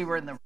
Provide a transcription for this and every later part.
we were in the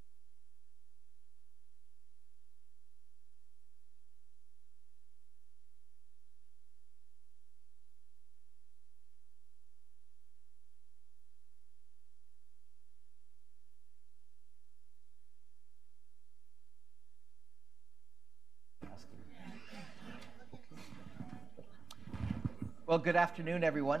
Well, good afternoon, everyone.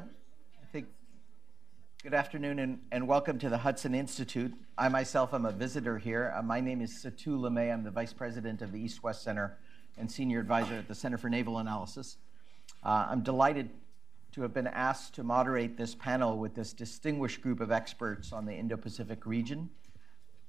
I think good afternoon and, and welcome to the Hudson Institute. I myself am a visitor here. Uh, my name is Satu Limaye. I'm the Vice President of the East West Center and Senior Advisor at the Center for Naval Analysis. Uh, I'm delighted to have been asked to moderate this panel with this distinguished group of experts on the Indo Pacific region.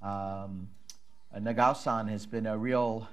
Um, Nagao san has been a real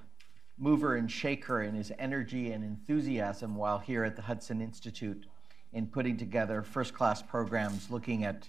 mover and shaker in his energy and enthusiasm while here at the Hudson Institute in putting together first class programs looking at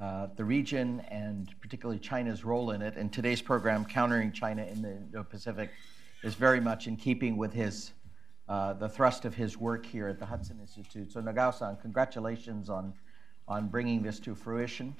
uh, the region and particularly China's role in it. And today's program, Countering China in the Indo Pacific, is very much in keeping with his. Uh, the thrust of his work here at the Hudson Institute. So Nagao-san, congratulations on, on bringing this to fruition.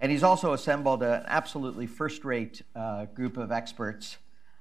And he's also assembled an absolutely first-rate uh, group of experts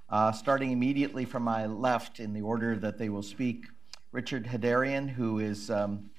uh, starting immediately from my left in the order that they will speak, Richard Heydarian, who is um,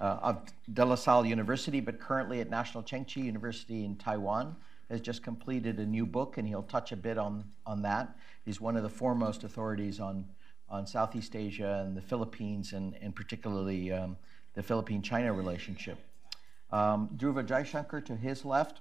uh, of De La Salle University, but currently at National Cheng Chi University in Taiwan, has just completed a new book, and he'll touch a bit on, on that. He's one of the foremost authorities on, on Southeast Asia and the Philippines, and, and particularly um, the Philippine China relationship. Um, Dhruva Jaishankar, to his left,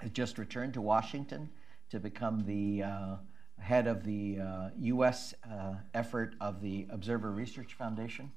has just returned to Washington to become the uh, head of the uh, U.S. Uh, effort of the Observer Research Foundation.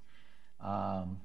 Um,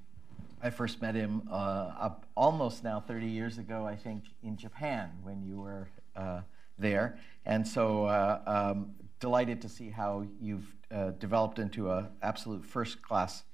I first met him uh, almost now 30 years ago, I think, in Japan when you were uh, there. And so uh, um, delighted to see how you've uh, developed into an absolute first class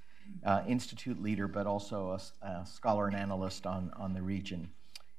institute leader, but also a, a, scholar and analyst on, on the region.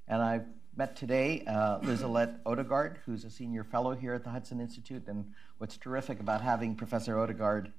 And I've met today uh, Liselotte Odgaard, who's a senior fellow here at the Hudson Institute. And what's terrific about having Professor Odgaard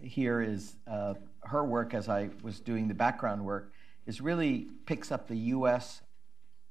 here is uh, her work, as I was doing the background work, is really picks up the US,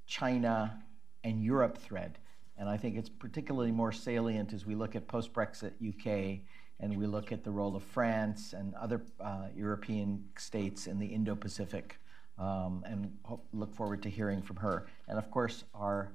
China, and Europe thread. And I think it's particularly more salient as we look at post Brexit UK and we look at the role of France and other uh, European states in the Indo Pacific um, and hope, look forward to hearing from her. And of course, our,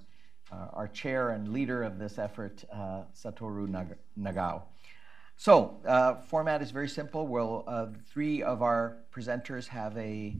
uh, our chair and leader of this effort, uh, Satoru Nag- Nagao. So, uh, format is very simple. We'll, uh, three of our presenters have a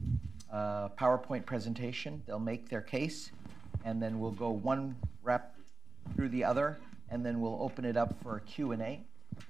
uh, PowerPoint presentation. They'll make their case, and then we'll go one rep through the other, and then we'll open it up for a Q&A.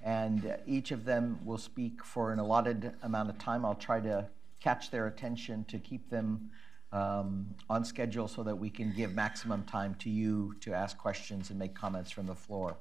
And each of them will speak for an allotted amount of time. I'll try to catch their attention, to keep them um, on schedule so that we can give maximum time to you to ask questions and make comments from the floor.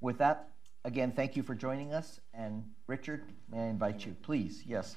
With that, again, thank you for joining us. And Richard, may I invite you, please? Yes.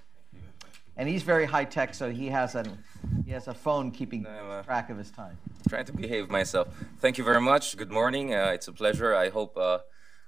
And he's very high tech, so he has a he has a phone keeping uh, track of his time. Trying to behave myself. Thank you very much. Good morning. Uh, it's a pleasure. I hope uh,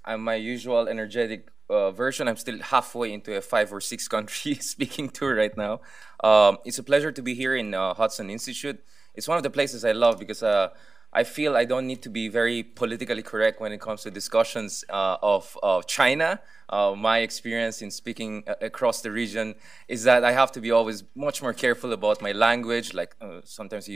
I'm my usual energetic uh, version. I'm still halfway into a five or six country speaking tour right now. Um, it's a pleasure to be here in uh, Hudson Institute. It's one of the places I love because uh, I feel I don't need to be very politically correct when it comes to discussions uh, of, of China. Uh, my experience in speaking uh, across the region is that I have to be always much more careful about my language. Like uh, sometimes you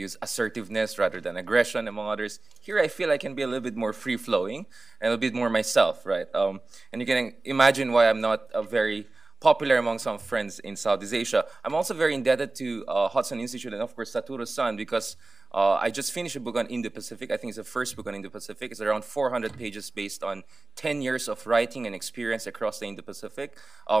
use assertiveness rather than aggression, among others. Here, I feel I can be a little bit more free flowing and a little bit more myself, right? Um, and you can imagine why I'm not a very popular among some friends in Southeast Asia. I'm also very indebted to uh, Hudson Institute and, of course, Satoru-san because uh, I just finished a book on Indo-Pacific. I think it's the first book on Indo-Pacific. It's around 400 pages based on 10 years of writing and experience across the Indo-Pacific. Uh,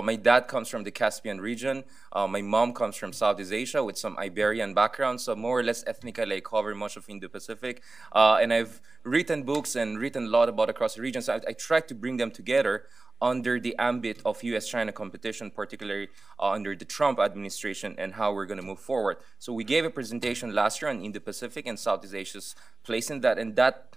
my dad comes from the Caspian region. Uh, my mom comes from Southeast Asia with some Iberian background. So more or less ethnically, I cover much of Indo-Pacific. Uh, and I've written books and written a lot about across the region. So I, I tried to bring them together under the ambit of US-China competition, particularly uh, under the Trump administration and how we're going to move forward. So we gave a presentation last year on Indo-Pacific and Southeast Asia's place in that, and that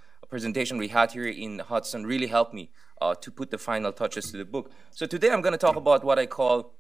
presentation we had here in Hudson really helped me uh, to put the final touches to the book. So today I'm going to talk about what I call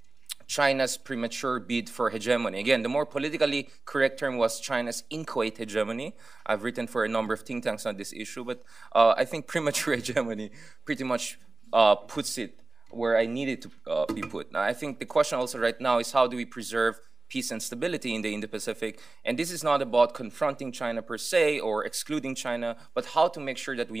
China's premature bid for hegemony. Again, the more politically correct term was China's inchoate hegemony. I've written for a number of think tanks on this issue, but uh, I think premature hegemony pretty much uh, puts it where I need it to uh, be put. Now, I think the question also right now is how do we preserve peace and stability in the Indo-Pacific? And this is not about confronting China per se or excluding China, but how to make sure that we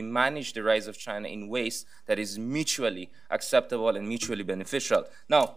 manage the rise of China in ways that is mutually acceptable and mutually beneficial. Now,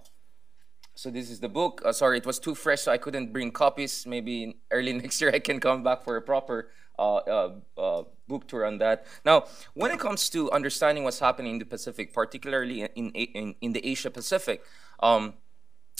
so this is the book. Uh, sorry, it was too fresh, so I couldn't bring copies. Maybe early next year I can come back for a proper uh, uh, uh, book tour on that. Now, when it comes to understanding what's happening in the Pacific, particularly in, in, in the Asia Pacific, um,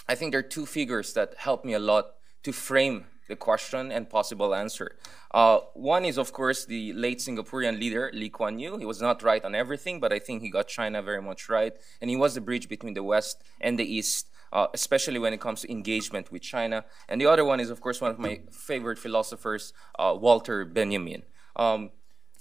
I think there are two figures that help me a lot to frame the question and possible answer. Uh, one is, of course, the late Singaporean leader, Lee Kuan Yew. He was not right on everything, but I think he got China very much right. And he was the bridge between the West and the East uh, especially when it comes to engagement with China. And the other one is, of course, one of my favorite philosophers, uh, Walter Benjamin. Um,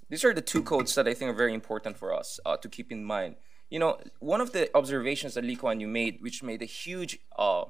these are the two quotes that I think are very important for us uh, to keep in mind. You know, one of the observations that Lee Kuan Yew made, which made a huge uh,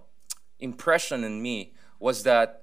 impression on me, was that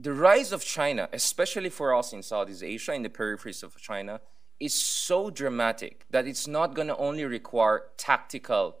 the rise of China, especially for us in Southeast Asia, in the peripheries of China, is so dramatic that it's not going to only require tactical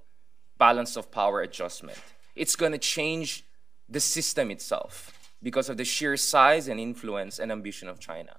balance of power adjustment. It's going to change the system itself because of the sheer size and influence and ambition of China.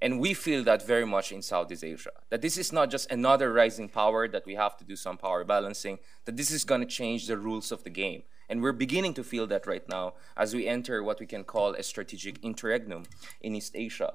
And we feel that very much in Southeast Asia, that this is not just another rising power that we have to do some power balancing, that this is going to change the rules of the game. And we're beginning to feel that right now as we enter what we can call a strategic interregnum in East Asia.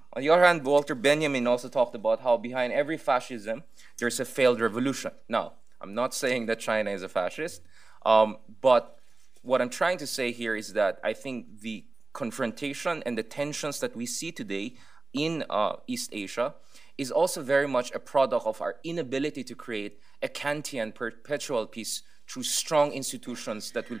On the other hand, Walter Benjamin also talked about how behind every fascism, there's a failed revolution. Now, I'm not saying that China is a fascist, um, but what I'm trying to say here is that I think the confrontation and the tensions that we see today in uh, East Asia is also very much a product of our inability to create a Kantian perpetual peace through strong institutions that will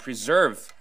preserve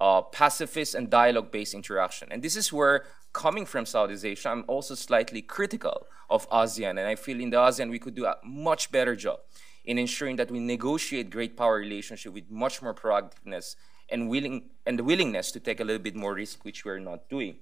uh, pacifist and dialogue-based interaction. And this is where, coming from Southeast Asia, I'm also slightly critical of ASEAN, and I feel in the ASEAN we could do a much better job in ensuring that we negotiate great power relationship with much more proactiveness and willing and the willingness to take a little bit more risk, which we're not doing.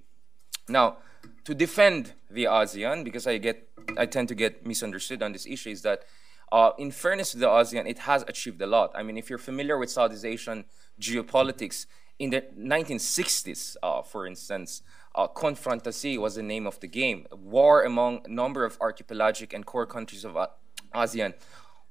Now, to defend the ASEAN, because I get I tend to get misunderstood on this issue, is that uh, in fairness to the ASEAN, it has achieved a lot. I mean, if you're familiar with Southeast Asian geopolitics, in the 1960s, uh, for instance, uh, confrontation was the name of the game. War among a number of archipelagic and core countries of uh, ASEAN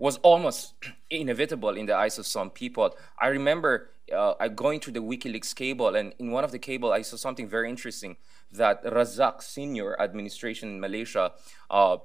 was almost inevitable in the eyes of some people. I remember uh, going through the WikiLeaks cable, and in one of the cable, I saw something very interesting that Razak senior administration in Malaysia uh,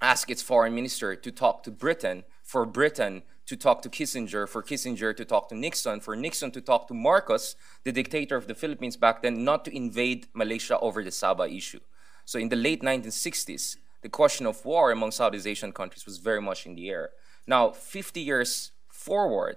asked its foreign minister to talk to Britain for Britain to talk to Kissinger, for Kissinger to talk to Nixon, for Nixon to talk to Marcos, the dictator of the Philippines back then, not to invade Malaysia over the Sabah issue. So in the late 1960s, the question of war among Southeast Asian countries was very much in the air. Now, 50 years forward,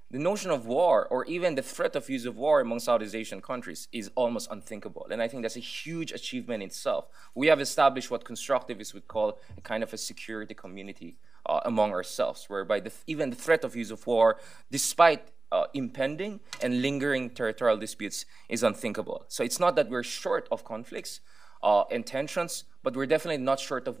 the notion of war or even the threat of use of war among Southeast Asian countries is almost unthinkable. And I think that's a huge achievement itself. We have established what constructivists would call a kind of a security community uh, among ourselves, whereby the, even the threat of use of war, despite uh, impending and lingering territorial disputes, is unthinkable. So it's not that we're short of conflicts uh, and tensions, but we're definitely not short of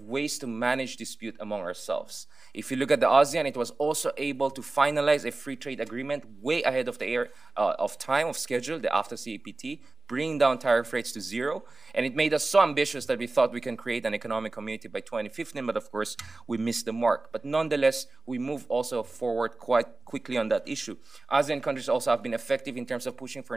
ways to manage dispute among ourselves. If you look at the ASEAN, it was also able to finalize a free trade agreement way ahead of the air, uh, of time of schedule, the AFTA CEPT, bringing down tariff rates to zero. And it made us so ambitious that we thought we can create an economic community by 2015, but of course, we missed the mark. But nonetheless, we move also forward quite quickly on that issue. ASEAN countries also have been effective in terms of pushing for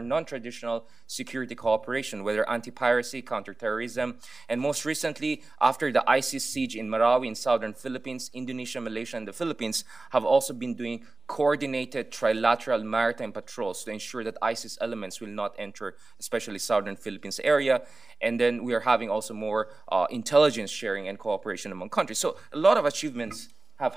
non-traditional security cooperation, whether anti-piracy, counter-terrorism, and most recently, after the ISIS siege in Marawi in southern Philippines, Indonesia, Malaysia, and the Philippines have also been doing coordinated trilateral maritime patrols to ensure that ISIS elements will not enter, especially southern Philippines area. And then we are having also more uh, intelligence sharing and cooperation among countries. So a lot of achievements have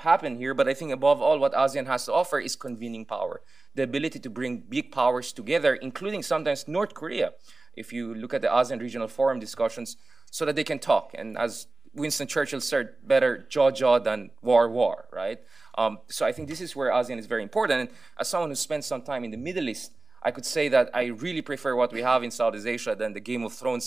happened here, but I think above all, what ASEAN has to offer is convening power, the ability to bring big powers together, including sometimes North Korea. If you look at the ASEAN Regional Forum discussions, so that they can talk. And as Winston Churchill said, better jaw jaw than war war, right? Um, so I think this is where ASEAN is very important. And as someone who spent some time in the Middle East, I could say that I really prefer what we have in Southeast Asia than the Game of Thrones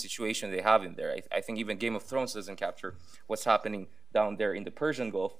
situation they have in there. I, I think even Game of Thrones doesn't capture what's happening down there in the Persian Gulf.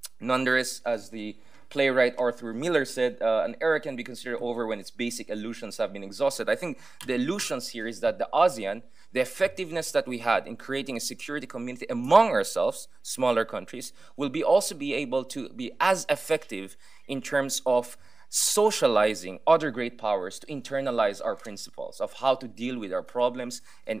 Nonetheless, as the playwright Arthur Miller said, uh, an era can be considered over when its basic illusions have been exhausted. I think the illusions here is that the ASEAN, the effectiveness that we had in creating a security community among ourselves, smaller countries, will be also be able to be as effective in terms of socializing other great powers to internalize our principles of how to deal with our problems and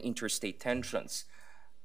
interstate tensions.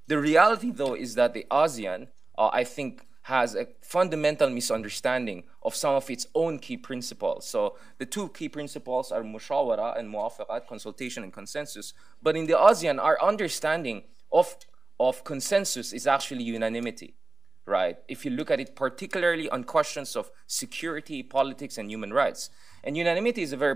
The reality, though, is that the ASEAN, uh, I think, has a fundamental misunderstanding of some of its own key principles. So the two key principles are mushawara and muwafaqat, consultation and consensus. But in the ASEAN, our understanding of, of consensus is actually unanimity right? If you look at it particularly on questions of security, politics, and human rights. And unanimity is a very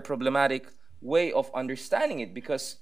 problematic way of understanding it because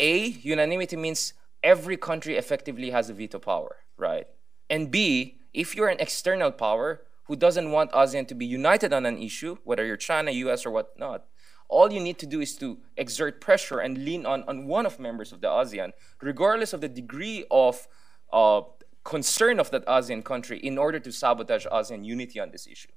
A, unanimity means every country effectively has a veto power, right? And B, if you're an external power who doesn't want ASEAN to be united on an issue, whether you're China, US, or whatnot, all you need to do is to exert pressure and lean on, on one of members of the ASEAN, regardless of the degree of uh, concern of that ASEAN country in order to sabotage ASEAN unity on this issue.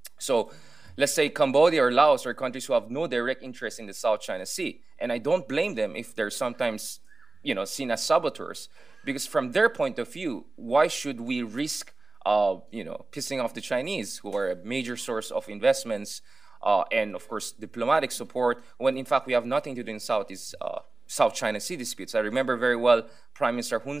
So let's say Cambodia or Laos are countries who have no direct interest in the South China Sea. And I don't blame them if they're sometimes you know, seen as saboteurs. Because from their point of view, why should we risk uh, you know, pissing off the Chinese, who are a major source of investments uh, and, of course, diplomatic support, when in fact we have nothing to do in Southeast, uh, South China Sea disputes. I remember very well Prime Minister Hun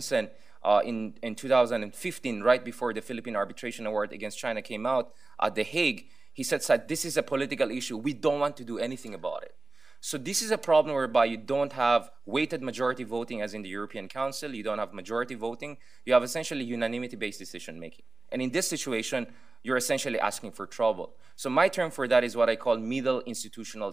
Sen uh, in, in 2015, right before the Philippine Arbitration Award against China came out at The Hague, he said, this is a political issue. We don't want to do anything about it. So this is a problem whereby you don't have weighted majority voting as in the European Council. You don't have majority voting. You have essentially unanimity-based decision making. And in this situation, you're essentially asking for trouble. So my term for that is what I call middle institutional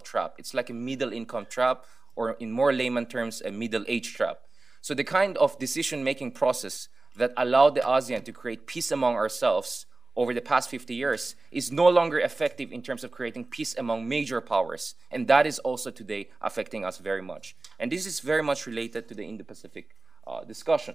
trap. It's like a middle income trap, or in more layman terms, a middle age trap. So the kind of decision-making process that allowed the ASEAN to create peace among ourselves over the past 50 years is no longer effective in terms of creating peace among major powers. And that is also today affecting us very much. And this is very much related to the Indo-Pacific uh, discussion.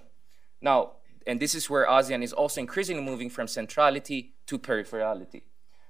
Now, and this is where ASEAN is also increasingly moving from centrality to peripherality.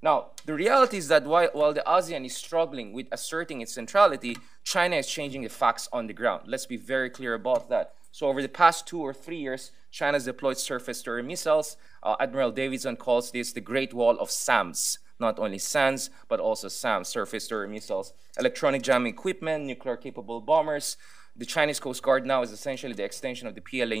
Now, the reality is that while, while the ASEAN is struggling with asserting its centrality, China is changing the facts on the ground. Let's be very clear about that. So over the past two or three years, China has deployed surface-to-air missiles. Uh, Admiral Davidson calls this the Great Wall of SAMs, not only SANS, but also SAMs, surface-to-air missiles, electronic jamming equipment, nuclear-capable bombers, the Chinese Coast Guard now is essentially the extension of the PLA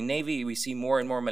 Navy. We see more and more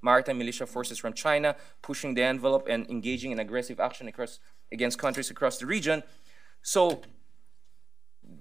maritime militia forces from China pushing the envelope and engaging in aggressive action across, against countries across the region. So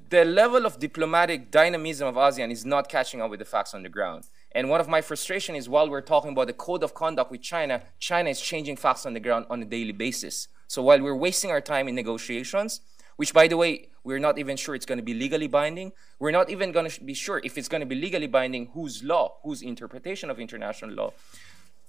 the level of diplomatic dynamism of ASEAN is not catching up with the facts on the ground. And one of my frustration is while we're talking about the code of conduct with China, China is changing facts on the ground on a daily basis. So while we're wasting our time in negotiations, which by the way, we're not even sure it's going to be legally binding. We're not even going to be sure if it's going to be legally binding, whose law, whose interpretation of international law.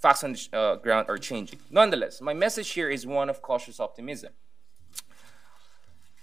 Facts on the uh, ground are changing. Nonetheless, my message here is one of cautious optimism.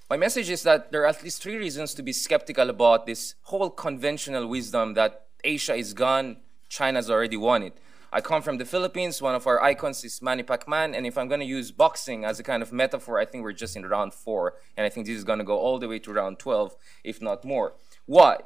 My message is that there are at least three reasons to be skeptical about this whole conventional wisdom that Asia is gone, China's already won it. I come from the Philippines. One of our icons is Manny Pacman. And if I'm going to use boxing as a kind of metaphor, I think we're just in round four. And I think this is going to go all the way to round 12, if not more. Why?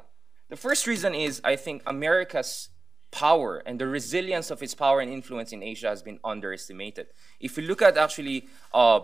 The first reason is I think America's power and the resilience of its power and influence in Asia has been underestimated. If you look at actually uh,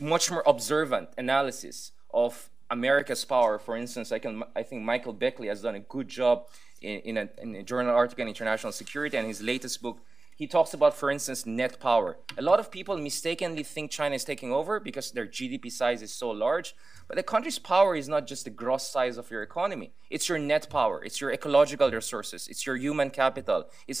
much more observant analysis of America's power, for instance, I, can, I think Michael Beckley has done a good job in, a, in a journal article on international security and his latest book, he talks about, for instance, net power. A lot of people mistakenly think China is taking over because their GDP size is so large. But the country's power is not just the gross size of your economy. It's your net power. It's your ecological resources. It's your human capital. It's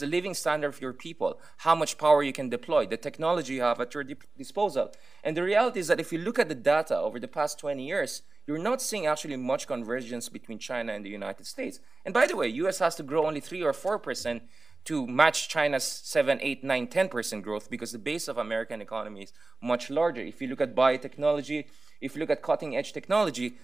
the living standard of your people. How much power you can deploy, the technology you have at your disposal. And the reality is that if you look at the data over the past 20 years, you're not seeing actually much convergence between China and the United States. And by the way, US has to grow only 3 or 4% to match China's 7, 8, 9, 10% growth because the base of American economy is much larger. If you look at biotechnology, if you look at cutting edge technology,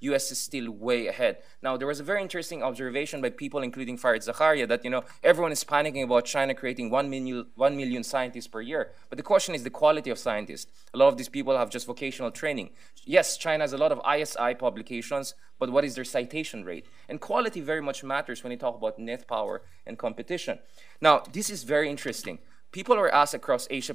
US is still way ahead. Now, there was a very interesting observation by people, including Fareed Zakaria, that you know everyone is panicking about China creating 1 million, 1 million scientists per year. But the question is the quality of scientists. A lot of these people have just vocational training. Yes, China has a lot of ISI publications, but what is their citation rate? And quality very much matters when you talk about net power and competition. Now, this is very interesting. People were asked across Asia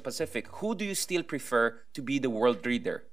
Pacific, who do you still prefer to be the world leader?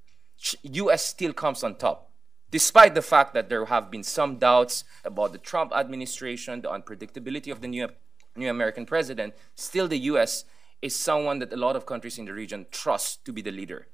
US still comes on top. Despite the fact that there have been some doubts about the Trump administration, the unpredictability of the new, new American president, still the US is someone that a lot of countries in the region trust to be the leader.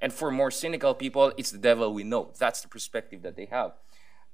And for more cynical people, it's the devil we know. That's the perspective that they have.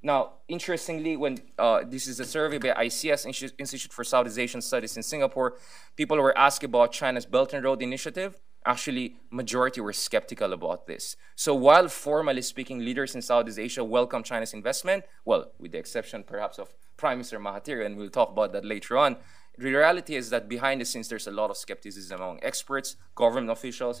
Now, interestingly, when uh, this is a survey by ISEAS, Institute for Southeast Asian Studies in Singapore, people were asked about China's Belt and Road Initiative actually majority were skeptical about this. So while formally speaking, leaders in Southeast Asia welcome China's investment, well, with the exception perhaps of Prime Minister Mahathir, and we'll talk about that later on, the reality is that behind the scenes, there's a lot of skepticism among experts, government officials,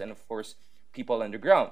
and of course, people on the ground.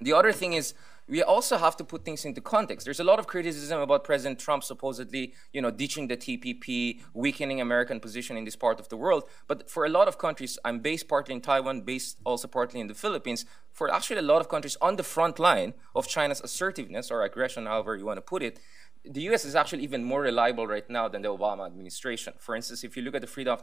The other thing is we also have to put things into context. There's a lot of criticism about President Trump supposedly, you know, ditching the TPP, weakening American position in this part of the world. But for a lot of countries, I'm based partly in Taiwan, based also partly in the Philippines. For actually a lot of countries on the front line of China's assertiveness or aggression, however you want to put it, the US is actually even more reliable right now than the Obama administration. For instance, if you look at the freedom of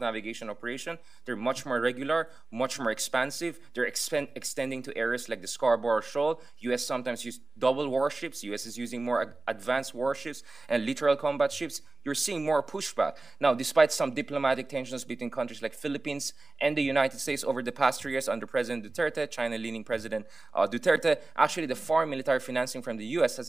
navigation operation, they're much more regular, much more expansive. They're extending to areas like the Scarborough Shoal. US sometimes use double warships. US is using more advanced warships and littoral combat ships you're seeing more pushback. Now, despite some diplomatic tensions between countries like Philippines and the United States over the past three years under President Duterte, China-leaning President uh, Duterte, actually the foreign military financing from the U.S. has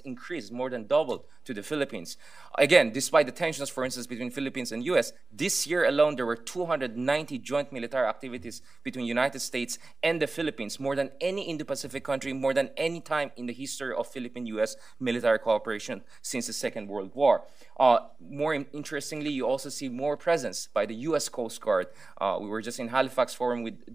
increased more than doubled to the Philippines. Again, despite the tensions, for instance, between Philippines and U.S., this year alone there were 290 joint military activities between United States and the Philippines, more than any Indo-Pacific country, more than any time in the history of Philippine-U.S. military cooperation since the Second World War. Uh, more interestingly, you also see more presence by the U.S. Coast Guard. Uh, we were just in Halifax Forum with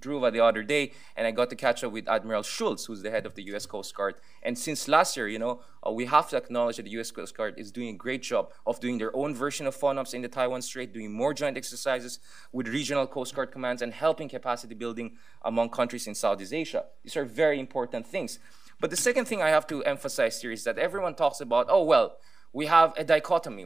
Dhruva the other day, and I got to catch up with Admiral Schultz, who's the head of the U.S. Coast Guard. And since last year, you know, uh, we have to acknowledge that the U.S. Coast Guard is doing a great job of doing their own version of FONOPS in the Taiwan Strait, doing more joint exercises with regional Coast Guard commands, and helping capacity building among countries in Southeast Asia. These are very important things. But the second thing I have to emphasize here is that everyone talks about, oh, well, we have a dichotomy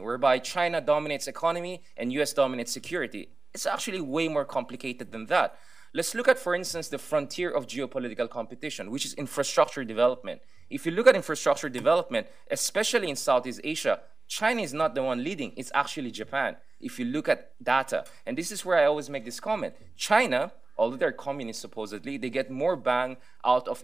whereby China dominates economy and US dominates security. It's actually way more complicated than that. Let's look at, for instance, the frontier of geopolitical competition, which is infrastructure development. If you look at infrastructure development, especially in Southeast Asia, China is not the one leading, it's actually Japan. If you look at data, and this is where I always make this comment China although they're communists supposedly, they get more bang out of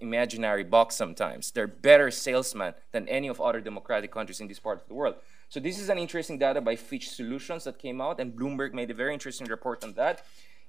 imaginary bucks sometimes. They're better salesmen than any of other democratic countries in this part of the world. So this is an interesting data by Fitch Solutions that came out, and Bloomberg made a very interesting report on that.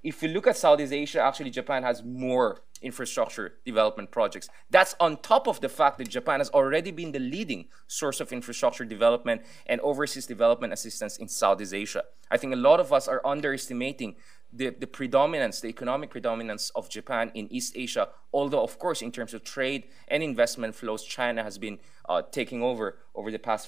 If you look at Southeast Asia, actually Japan has more infrastructure development projects. That's on top of the fact that Japan has already been the leading source of infrastructure development and overseas development assistance in Southeast Asia. I think a lot of us are underestimating the, the predominance, the economic predominance of Japan in East Asia, although, of course, in terms of trade and investment flows, China has been uh, taking over over the past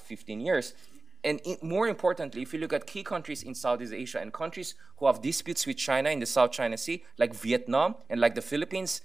15 years. And more importantly, if you look at key countries in Southeast Asia and countries who have disputes with China in the South China Sea, like Vietnam and like the Philippines,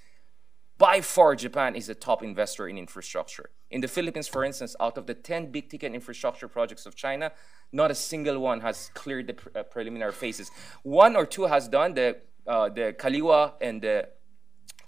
by far Japan is a top investor in infrastructure. In the Philippines, for instance, out of the 10 big ticket infrastructure projects of China, not a single one has cleared the pre- uh, preliminary phases. One or two has done the uh, the Kaliwa and the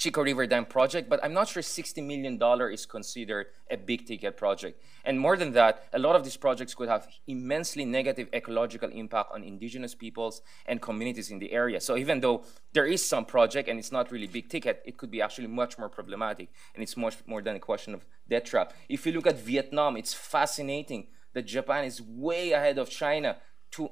Chico River Dam project, but I'm not sure $60 million is considered a big ticket project. And more than that, a lot of these projects could have immensely negative ecological impact on indigenous peoples and communities in the area. So even though there is some project and it's not really big ticket, it could be actually much more problematic. And it's much more than a question of debt trap. If you look at Vietnam, it's fascinating that Japan is way ahead of China to,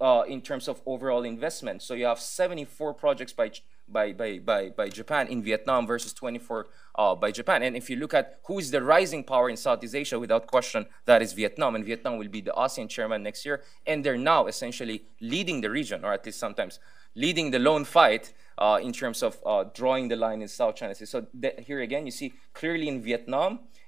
uh, in terms of overall investment. So you have 74 projects by, by, by, by, by Japan in Vietnam versus 24 uh, by Japan. And if you look at who is the rising power in Southeast Asia, without question, that is Vietnam. And Vietnam will be the ASEAN chairman next year. And they're now essentially leading the region, or at least sometimes leading the lone fight uh, in terms of uh, drawing the line in South China Sea. So th- here again, you see clearly in Vietnam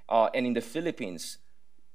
uh, and in the Philippines,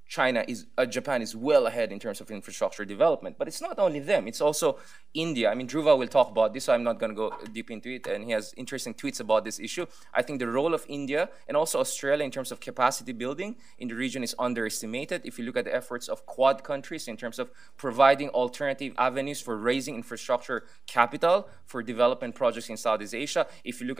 China is uh, Japan is well ahead in terms of infrastructure development. But it's not only them; it's also India. I mean, Dhruva will talk about this, so I'm not going to go deep into it. And he has interesting tweets about this issue. I think the role of India and also Australia in terms of capacity building in the region is underestimated. If you look at the efforts of Quad countries in terms of providing alternative avenues for raising infrastructure capital for development projects in Southeast Asia, if you look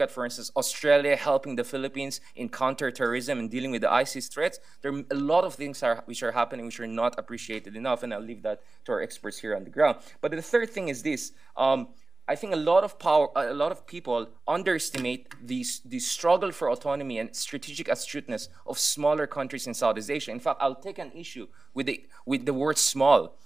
at, for instance, Australia helping the Philippines in counterterrorism and dealing with the ISIS threats, there are a lot of things are, which are happening which are not appreciated enough. And I'll leave that to our experts here on the ground. But the third thing is this. Um, I think a lot of power, a lot of people underestimate the, the struggle for autonomy and strategic astuteness of smaller countries in Southeast Asia. In fact, I'll take an issue with the, with the word small.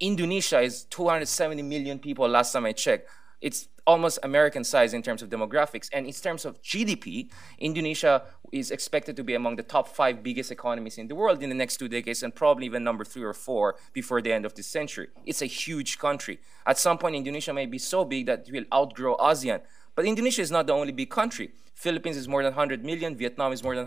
Indonesia is 270 million people last time I checked. It's almost American size in terms of demographics. And in terms of GDP, Indonesia is expected to be among the top five biggest economies in the world in the next two decades and probably even number three or four before the end of this century. It's a huge country. At some point, Indonesia may be so big that it will outgrow ASEAN. But Indonesia is not the only big country. Philippines is more than 100 million, Vietnam is more than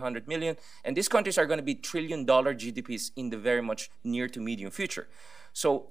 100 million, and these countries are going to be trillion dollar GDPs in the very much near to medium future. So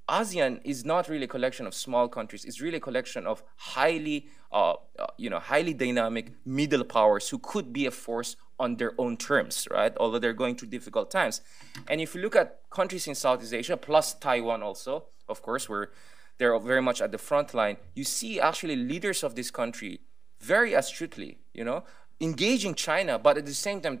ASEAN is not really a collection of small countries. It's really a collection of highly, uh, uh, you know, highly dynamic middle powers who could be a force on their own terms, right? Although they're going through difficult times. And if you look at countries in Southeast Asia, plus Taiwan also, of course, where they're very much at the front line, you see actually leaders of this country very astutely, you know, engaging China, but at the same time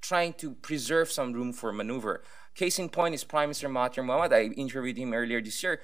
trying to preserve some room for maneuver. Case in point is Prime Minister Mahathir Mohamad. I interviewed him earlier this year.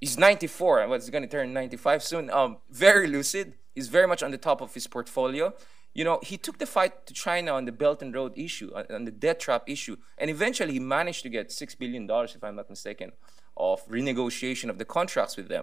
He's 94. and he's going to turn 95 soon. Um, very lucid. He's very much on the top of his portfolio. You know, he took the fight to China on the Belt and Road issue, on the debt trap issue, and eventually he managed to get $6 billion, if I'm not mistaken, of renegotiation of the contracts with them.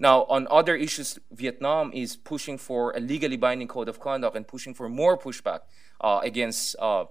Now, on other issues, Vietnam is pushing for a legally binding code of conduct and pushing for more pushback uh, against uh,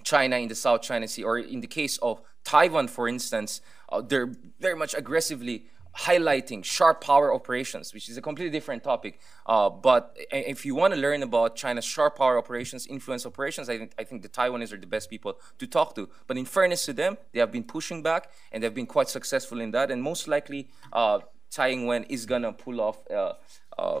China in the South China Sea, or in the case of Taiwan, for instance, uh, they're very much aggressively highlighting sharp power operations, which is a completely different topic. Uh, but if you want to learn about China's sharp power operations, influence operations, I think, I think the Taiwanese are the best people to talk to. But in fairness to them, they have been pushing back and they've been quite successful in that. And most likely, uh, Tsai Ing-wen is going to pull off uh, uh,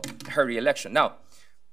her re-election. Now,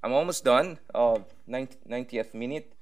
I'm almost done, 90th uh, minute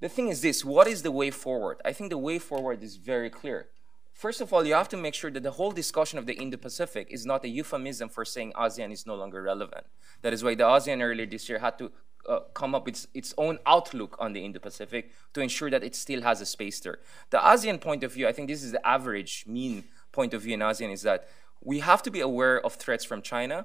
the thing is this what is the way forward? I think the way forward is very clear. First of all, you have to make sure that the whole discussion of the Indo Pacific is not a euphemism for saying ASEAN is no longer relevant. That is why the ASEAN earlier this year had to uh, come up with its, own outlook on the Indo Pacific to ensure that it still has a space there. The ASEAN point of view, I think this is the average mean point of view in ASEAN, is that we have to be aware of threats from China,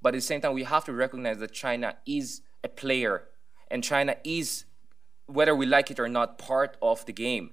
but at the same time, we have to recognize that China is a player and China is whether we like it or not, part of the game.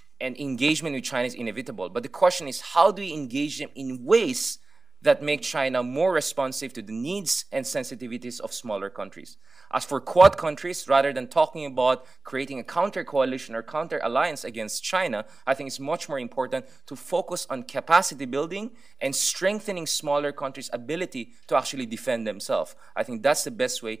And engagement with China is inevitable. But the question is, how do we engage them in ways that make China more responsive to the needs and sensitivities of smaller countries. As for Quad countries, rather than talking about creating a counter coalition or counter alliance against China, I think it's much more important to focus on capacity building and strengthening smaller countries' ability to actually defend themselves. I think that's the best way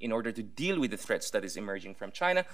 in order to deal with the threats that is emerging from China.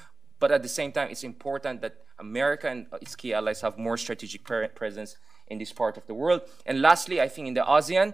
But at the same time, it's important that America and its key allies have more strategic presence in this part of the world. And lastly, I think in the ASEAN,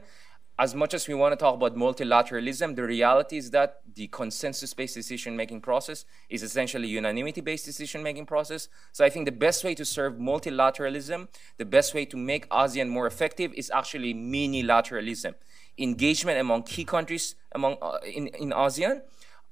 as much as we want to talk about multilateralism, the reality is that the consensus-based decision-making process is essentially unanimity-based decision-making process. So I think the best way to serve multilateralism, the best way to make ASEAN more effective is actually minilateralism. Engagement among key countries among, uh, in, in ASEAN,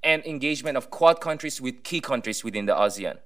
and engagement of quad countries with key countries within the ASEAN.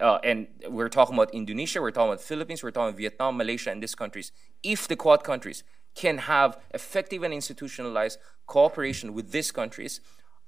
Uh, and we're talking about Indonesia, we're talking about Philippines, we're talking about Vietnam, Malaysia, and these countries. If the Quad countries can have effective and institutionalized cooperation with these countries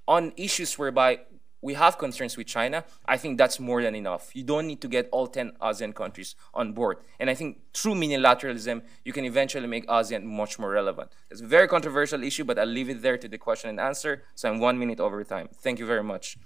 on issues whereby we have concerns with China, I think that's more than enough. You don't need to get all 10 ASEAN countries on board. And I think through minilateralism, you can eventually make ASEAN much more relevant. It's a very controversial issue, but I'll leave it there to the question and answer. So I'm one minute over time. Thank you very much.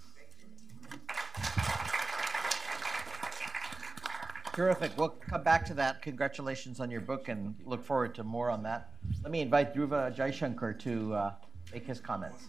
Terrific. We'll come back to that. Congratulations on your book and look forward to more on that. Let me invite Dhruva Jaishankar to uh, make his comments.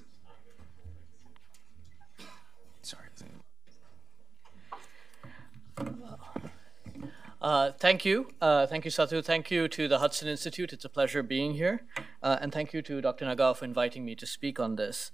Uh, thank you. Uh, thank you, Satu. Thank you to the Hudson Institute. It's a pleasure being here. Uh, and thank you to Dr. Nagao for inviting me to speak on this.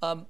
Um,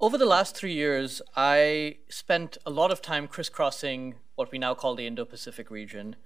over the last three years, I spent a lot of time crisscrossing what we now call the Indo Pacific region,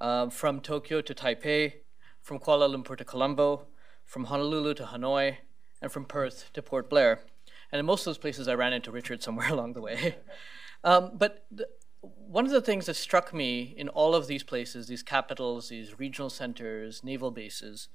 uh, from Tokyo to Taipei, from Kuala Lumpur to Colombo, from Honolulu to Hanoi, and from Perth to Port Blair. And in most of those places, I ran into Richard somewhere along the way. um, but the, one of the things that struck me in all of these places, these capitals, these regional centers, naval bases,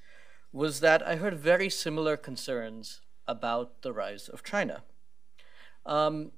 was that I heard very similar concerns about the rise of China. Um,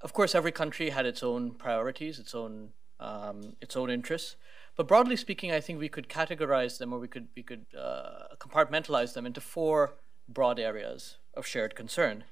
of course, every country had its own priorities, its own um, its own interests. But broadly speaking, I think we could categorize them, or we could we could uh, compartmentalize them into four broad areas of shared concern.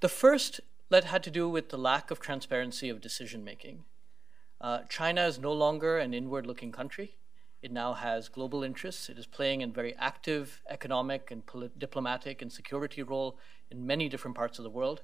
The first that had to do with the lack of transparency of decision making. Uh, China is no longer an inward-looking country. It now has global interests. It is playing a very active economic and diplomatic and security role in many different parts of the world.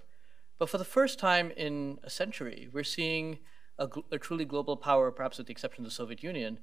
But for the first time in a century, we're seeing a, a truly global power, perhaps with the exception of the Soviet Union,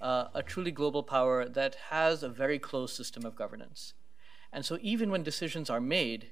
uh, a truly global power that has a very closed system of governance. And so even when decisions are made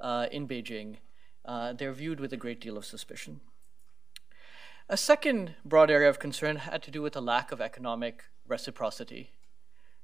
uh, in Beijing, uh, they're viewed with a great deal of suspicion. A second broad area of concern had to do with the lack of economic reciprocity.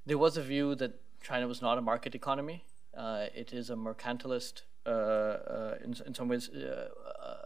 There was a view that China was not a market economy. Uh, it is a mercantilist uh, uh, in, in, some ways uh,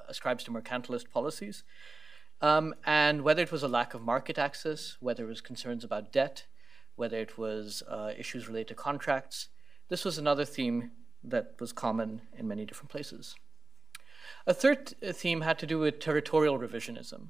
ascribes to mercantilist policies. Um, and whether it was a lack of market access, whether it was concerns about debt, whether it was issues related to contracts, this was another theme that was common in many different places. A third theme had to do with territorial revisionism.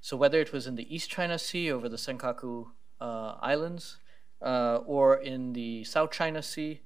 So whether it was in the East China Sea over the Senkaku uh, Islands, uh, or in the South China Sea,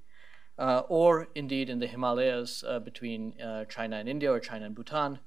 uh, or indeed in the Himalayas uh, between uh, China and India or China and Bhutan.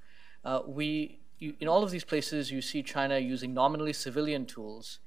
Uh, we, you, in all of these places, you see China using nominally civilian tools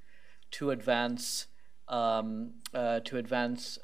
to advance, um, to advance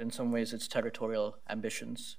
in some ways, its territorial ambitions.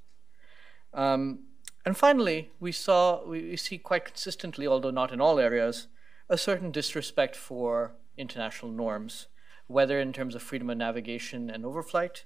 Um, and finally, we saw, we, see quite consistently, although not in all areas, a certain disrespect for international norms, whether in terms of freedom of navigation and overflight,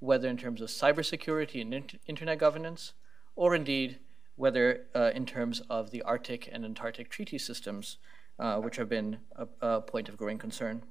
whether in terms of cybersecurity and inter internet governance, or indeed whether uh, in terms of the Arctic and Antarctic treaty systems, uh, which have been a, a, point of growing concern.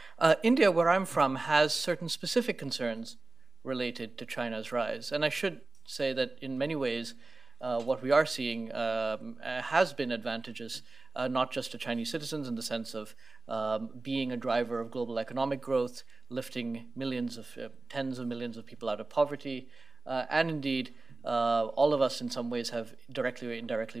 Uh, India, where I'm from, has certain specific concerns related to China's rise. And I should say that in many ways, uh, what we are seeing um, uh, has been advantageous, uh, not just to Chinese citizens in the sense of um, being a driver of global economic growth, lifting millions of, uh, tens of millions of people out of poverty, uh, and indeed, uh, all of us in some ways have directly or indirectly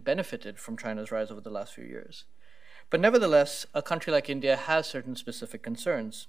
benefited from China's rise over the last few years. But nevertheless, a country like India has certain specific concerns.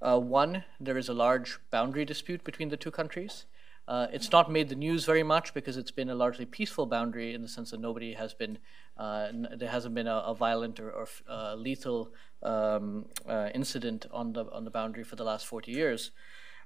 One, there is a large boundary dispute between the two countries. Uh, it's not made the news very much because it's been a largely peaceful boundary in the sense that nobody has been, uh, n- there hasn't been a, a violent or, or uh, lethal um, uh, incident on the on the boundary for the last 40 years.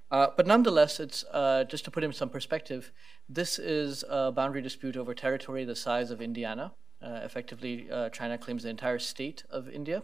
Uh, but nonetheless, it's uh, just to put in some perspective. This is a boundary dispute over territory the size of Indiana. effectively, China claims the entire state of India,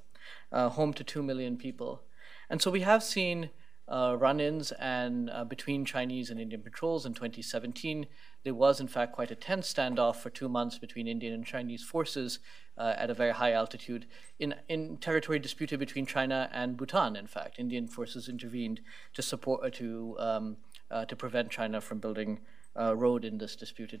home to two million people, and so we have seen uh, run-ins and uh, between Chinese and Indian patrols in 2017. There was, in fact, quite a tense standoff for two months between Indian and Chinese forces uh, at a very high altitude in, in territory disputed between China and Bhutan. In fact, Indian forces intervened to support uh, to um, uh, to prevent China from building a road in this disputed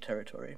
territory.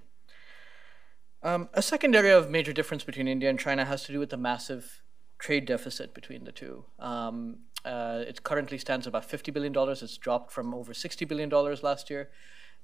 Um, a second area of major difference between India and China has to do with the massive trade deficit between the two. Um, uh, it currently stands about $50 billion. It's dropped from over $60 billion last year.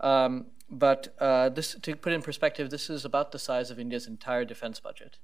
Um, but uh, this, to put in perspective, this is about the size of India's entire defense budget.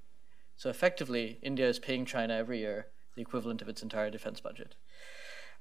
So effectively, India is paying China every year the equivalent of its entire defense budget.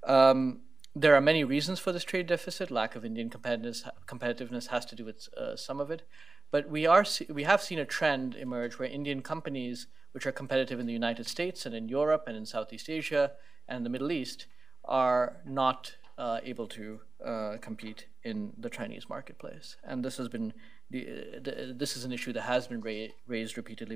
Um, there are many reasons for this trade deficit. Lack of Indian competitiveness, competitiveness has to do with uh, some of it. But we, are, we have seen a trend emerge where Indian companies, which are competitive in the United States and in Europe and in Southeast Asia, and the Middle East are not uh, able to uh, compete in the Chinese marketplace. And this has been the, the, this is an issue that has been ra- raised repeatedly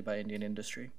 by Indian industry.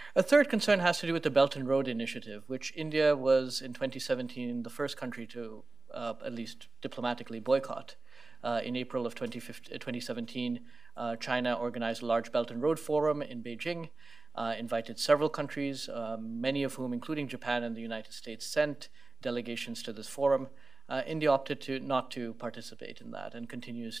A third concern has to do with the Belt and Road Initiative, which India was in 2017 the first country to, uh, at least diplomatically, boycott. Uh, in April of 2017, uh, China organized a large Belt and Road Forum in Beijing, uh, invited several countries, um, many of whom, including Japan and the United States, sent delegations to this forum. Uh, India opted to not to participate in that and continues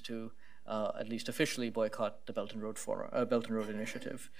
to, uh, at least officially, boycott the Belt and Road Forum, uh, Belt and Road Initiative.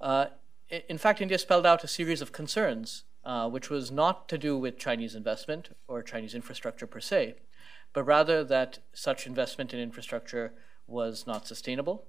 Uh, in fact, India spelled out a series of concerns, uh, which was not to do with Chinese investment or Chinese infrastructure per se, but rather that such investment in infrastructure was not sustainable,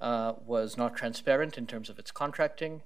uh, was not transparent in terms of its contracting,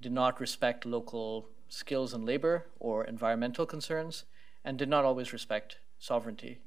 did not respect local skills and labor or environmental concerns, and did not always respect sovereignty.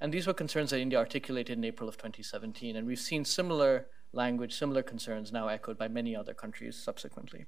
And these were concerns that India articulated in April of 2017, and we've seen similar language, similar concerns now echoed by many other countries subsequently.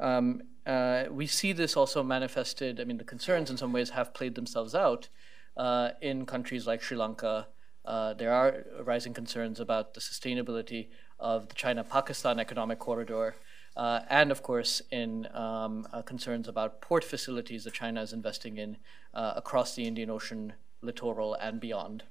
Um, uh, we see this also manifested, I mean, the concerns in some ways have played themselves out uh, in countries like Sri Lanka, uh, there are rising concerns about the sustainability of the China Pakistan economic corridor, uh, and of course, in um, uh, concerns about port facilities that China is investing in uh, across the Indian Ocean littoral and beyond.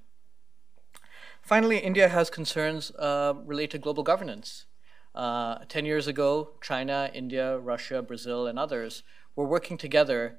Finally, India has concerns uh, related to global governance. 10 years ago, China, India, Russia, Brazil, and others were working together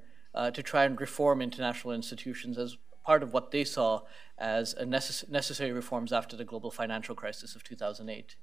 to try and reform international institutions as part of what they saw as necess- necessary reforms after the global financial crisis of 2008.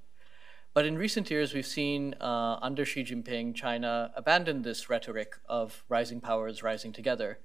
But in recent years, we've seen uh, under Xi Jinping, China abandon this rhetoric of rising powers rising together,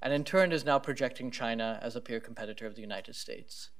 and in turn is now projecting China as a peer competitor of the United States.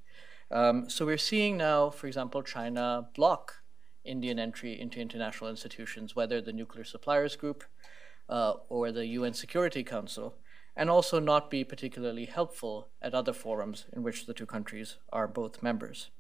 Um, so we're seeing now, for example, China block Indian entry into international institutions, whether the Nuclear Suppliers Group uh, or the UN Security Council, and also not be particularly helpful at other forums in which the two countries are both members.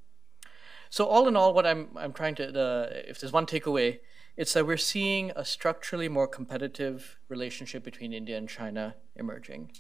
So, all in all, what I'm, I'm trying to, uh, if there's one takeaway, it's that we're seeing a structurally more competitive relationship between India and China emerging.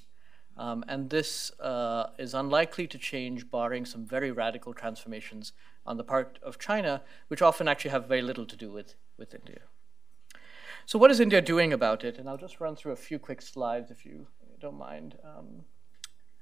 Um, and this uh, is unlikely to change, barring some very radical transformations on the part of China, which often actually have very little to do with, with India. So, what is India doing about it? And I'll just run through a few quick slides if you don't mind. Um,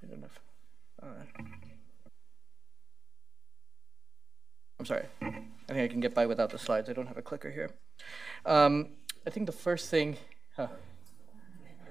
I don't know if. Uh, I'm sorry. I think I can get by without the slides. I don't have a clicker here. Um, I think the first thing.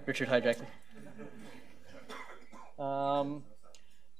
Richard hijacked Um,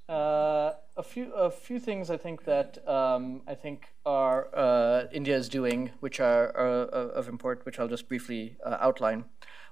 uh, a few a few things I think that um, I think are uh, India is doing, which are, are, of import, which I'll just briefly uh, outline.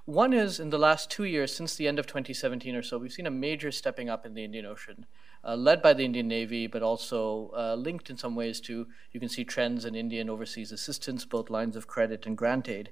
One is in the last two years, since the end of 2017 or so, we've seen a major stepping up in the Indian Ocean, uh, led by the Indian Navy, but also uh, linked in some ways to, you can see trends in Indian overseas assistance, both lines of credit and grant aid.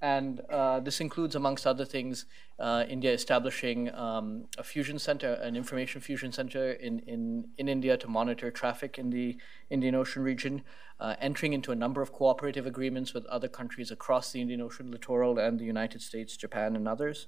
And uh, this includes, amongst other things, uh, India establishing um, a fusion center, an information fusion center in, in, in India to monitor traffic in the Indian Ocean region, uh, entering into a number of cooperative agreements with other countries across the Indian Ocean littoral and the United States, Japan, and others.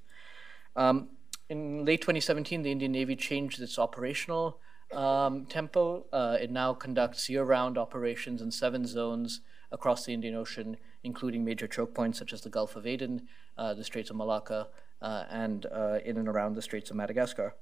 Um, in late 2017, the Indian Navy changed its operational um, tempo. Uh, it now conducts year round operations in seven zones across the Indian Ocean, including major choke points such as the Gulf of Aden, uh, the Straits of Malacca, uh, and uh, in and around the Straits of Madagascar.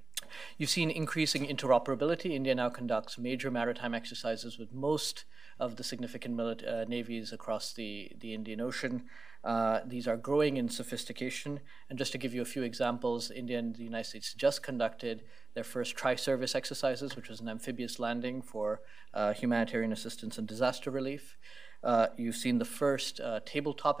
You've seen increasing interoperability. India now conducts major maritime exercises with most of the significant uh, navies across the, the Indian Ocean. Uh, these are growing in sophistication. And just to give you a few examples, India and the United States just conducted their first tri-service exercises, which was an amphibious landing for uh, humanitarian assistance and disaster relief. Uh, you've seen the first uh, tabletop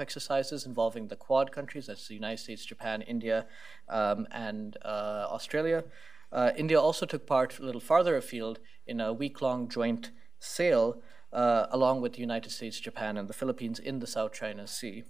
exercises involving the Quad countries, that's the United States, Japan, India, um, and uh, Australia. Uh, India also took part a little farther afield in a week long joint sail uh, along with the United States, Japan, and the Philippines in the South China Sea.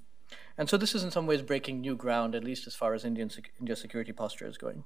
And so this is in some ways breaking new ground, at least as far as Indian sec- India's security posture is going.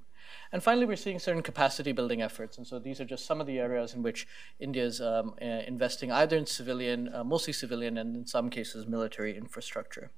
And finally, we're seeing certain capacity building efforts. And so these are just some of the areas in which India is um, uh, investing either in civilian, uh, mostly civilian, and in some cases military infrastructure.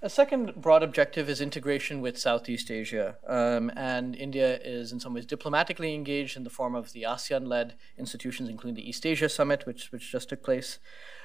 A second broad objective is integration with Southeast Asia. Um, and India is, in some ways, diplomatically engaged in the form of the ASEAN led institutions, including the East Asia Summit, which, which just took place.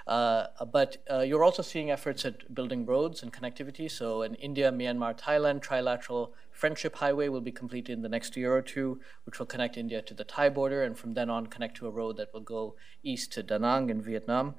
Uh, but uh, you're also seeing efforts at building roads and connectivity. So, an India, Myanmar, Thailand trilateral friendship highway will be completed in the next year or two, which will connect India to the Thai border and from then on connect to a road that will go east to Da Nang in Vietnam.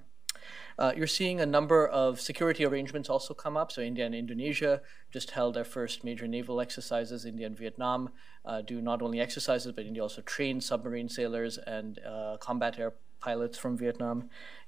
Uh, you're seeing a number of security arrangements also come up. So India and Indonesia just held their first major naval exercises. India and Vietnam uh, do not only exercises, but India also trains submarine sailors and uh, combat air pilots from Vietnam.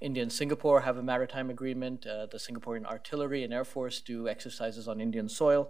India and Singapore have a maritime agreement. Uh, the Singaporean artillery and air force do exercises on Indian soil.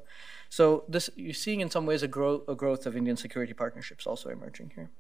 So this you're seeing in some ways a, grow, a growth of Indian security partnerships also emerging here.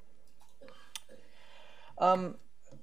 Um,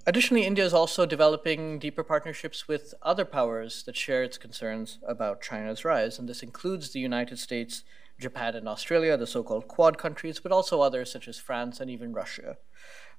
Additionally, India is also developing deeper partnerships with other powers that share its concerns about China's rise, and this includes the United States, Japan, and Australia, the so called Quad countries, but also others such as France and even Russia.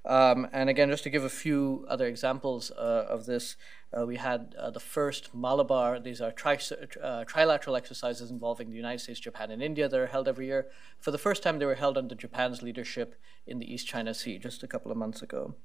Um, and again, just to give a few other examples uh, of this, uh, we had uh, the first Malabar, these are tri- uh, trilateral exercises involving the United States, Japan, and India that are held every year. For the first time, they were held under Japan's leadership in the East China Sea just a couple of months ago.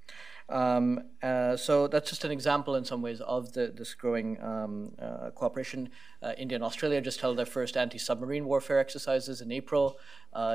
Um, uh, so that's just an example in some ways of the, this growing um, uh, cooperation. India and Australia just held their first anti-submarine warfare exercises in April.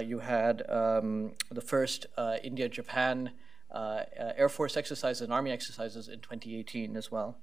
You had um, the first India-Japan uh, Air Force exercises and Army exercises in 2018 as well.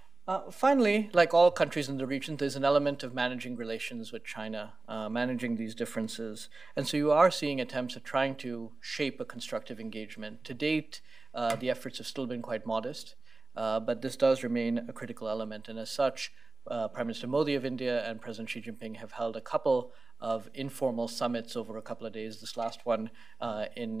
Uh, finally, like all countries in the region, there's an element of managing relations with China, uh, managing these differences. And so you are seeing attempts at trying to shape a constructive engagement. To date, uh, the efforts have still been quite modest, uh, but this does remain a critical element. And as such, uh, Prime Minister Modi of India and President Xi Jinping have held a couple of informal summits over a couple of days. This last one uh, in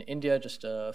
India just a,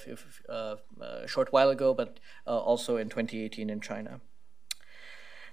a, short while ago, but also in 2018 in China.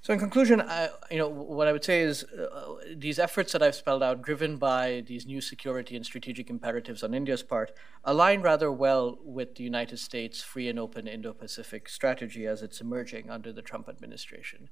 So, in conclusion, I, you know, what I would say is uh, these efforts that I've spelled out, driven by these new security and strategic imperatives on India's part, align rather well with the United States' free and open Indo-Pacific strategy as it's emerging under the Trump administration.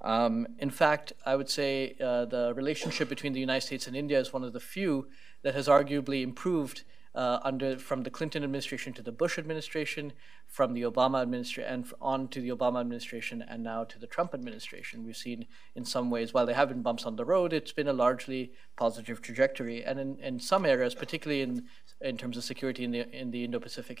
Um, in fact, I would say uh, the relationship between the United States and India is one of the few that has arguably improved uh, under from the Clinton administration to the Bush administration, from the Obama administration, and on to the Obama administration, and now to the Trump administration. We've seen, in some ways, while there have been bumps on the road, it's been a largely positive trajectory. And in, in some areas, particularly in in terms of security in the in the Indo-Pacific,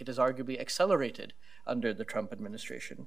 it has arguably accelerated under the Trump administration.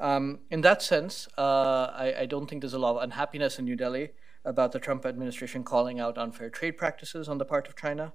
Um, in that sense, uh, I, I don't think there's a lot of unhappiness in New Delhi about the Trump administration calling out unfair trade practices on the part of China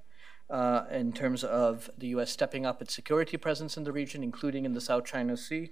uh, in terms of the U.S. stepping up its security presence in the region, including in the South China Sea,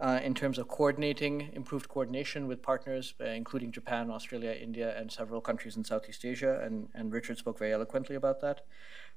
uh, in terms of coordinating, improved coordination with partners, uh, including Japan, Australia, India, and several countries in Southeast Asia. And, and Richard spoke very eloquently about that.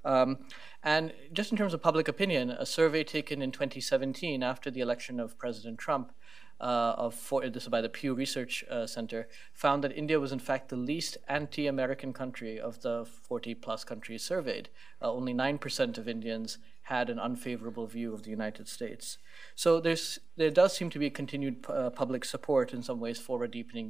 Um, and just in terms of public opinion, a survey taken in 2017 after the election of President Trump uh, of for, this is by the Pew Research uh, Center found that India was in fact the least anti-American country of the 40 plus countries surveyed. Uh, only 9% of Indians had an unfavorable view of the United States. So there's, there does seem to be continued uh, public support in some ways for a deepening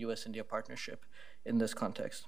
US-India partnership in this context.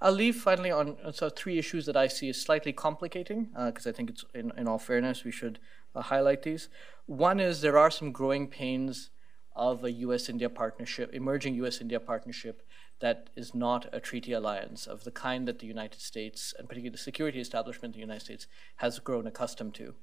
I'll leave finally on so three issues that I see as slightly complicating, because uh, I think it's in, in all fairness we should uh, highlight these. One is there are some growing pains of a US-India partnership, emerging US-India partnership that is not a treaty alliance of the kind that the United States, and particularly the security establishment of the United States, has grown accustomed to.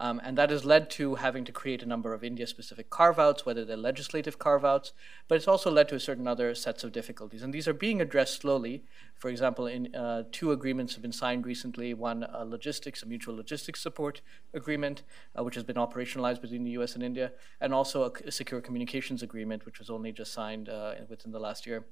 Um, and that has led to having to create a number of India specific carve outs, whether they're legislative carve outs, but it's also led to a certain other sets of difficulties. And these are being addressed slowly. For example, in, uh, two agreements have been signed recently one, a logistics, a mutual logistics support agreement, uh, which has been operationalized between the US and India, and also a, a secure communications agreement, which was only just signed uh, within the last year.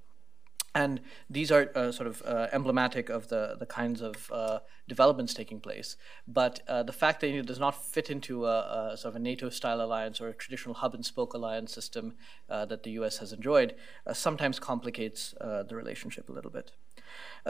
And these are uh, sort of uh, emblematic of the, the kinds of uh, developments taking place. But uh, the fact that it does not fit into a, a, sort of a NATO-style alliance or a traditional hub-and-spoke alliance system uh, that the U.S. has enjoyed uh, sometimes complicates the relationship a little bit.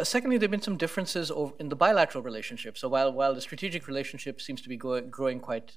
Secondly, there have been some differences in the bilateral relationship. So while, while the strategic relationship seems to be growing quite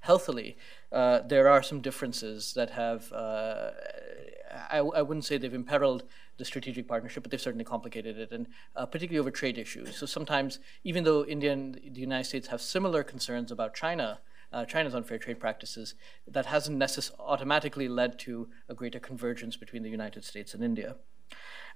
healthily, there are some differences that have, I, I, wouldn't say they've imperiled the strategic partnership, but they've certainly complicated it, and uh, particularly over trade issues. So sometimes, even though India and the United States have similar concerns about China, uh, China's unfair trade practices, that hasn't necess- automatically led to a greater convergence between the United States and India.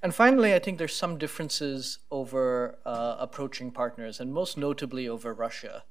And finally, I think there's some differences over uh, approaching partners, and most notably over Russia.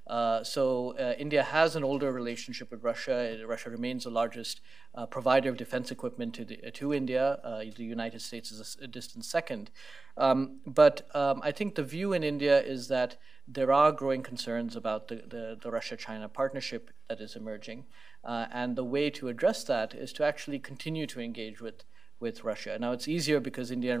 Uh, so uh, India has an older relationship with Russia. Russia remains the largest uh, provider of defense equipment to, the, to India. Uh, the United States is a, a distant second. Um, but um, I think the view in India is that there are growing concerns about the, the, the Russia-China partnership that is emerging. Uh, and the way to address that is to actually continue to engage with with Russia. Now, it's easier because India and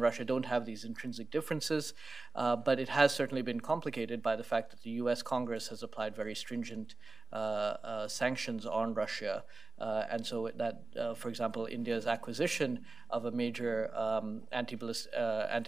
Russia don't have these intrinsic differences, uh, but it has certainly been complicated by the fact that the US Congress has applied very stringent uh, uh, sanctions on Russia. Uh, and so, that, uh, for example, India's acquisition of a major um, anti uh,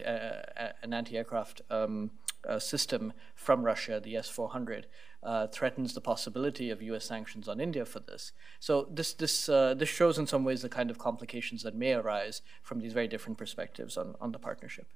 an anti aircraft um, system from Russia, the S 400 uh, threatens the possibility of U.S. sanctions on India for this. So this this uh, this shows in some ways the kind of complications that may arise from these very different perspectives on, on the partnership.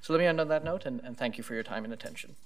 So let me end on that note, and, and thank you for your time and attention.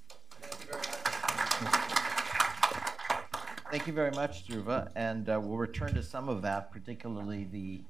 Thank you very much, Dhruva, and uh, we'll return to some of that, particularly the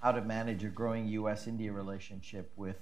how to manage a growing U.S.-India relationship with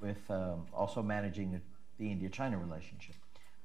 with um, also managing the, the India-China relationship.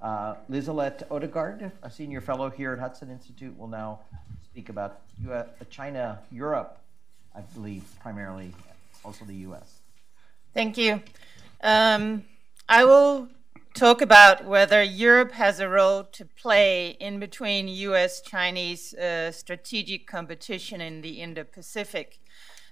Uh, Liselotte Odgaard, a senior fellow here at Hudson Institute, will now speak about US, China, Europe, I believe, primarily, also the US. Thank you. Um, I will talk about whether Europe has a role to play in between US Chinese uh, strategic competition in the Indo Pacific.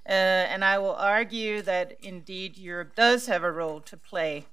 Uh, and I will argue that indeed Europe does have a role to play.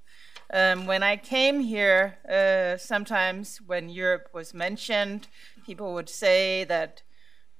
Um, when I came here, uh, sometimes when Europe was mentioned, people would say that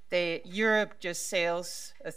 they, Europe just sails a,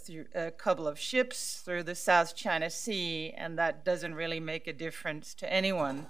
a, couple of ships through the South China Sea, and that doesn't really make a difference to anyone.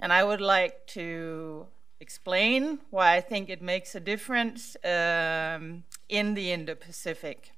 And I would like to explain why I think it makes a difference um, in the Indo Pacific.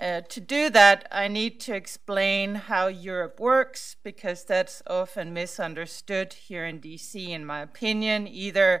Uh, to do that, I need to explain how Europe works because that's often misunderstood here in DC, in my opinion. Either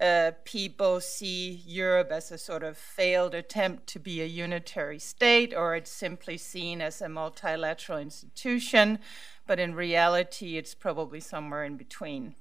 uh, people see Europe as a sort of failed attempt to be a unitary state, or it's simply seen as a multilateral institution, but in reality, it's probably somewhere in between.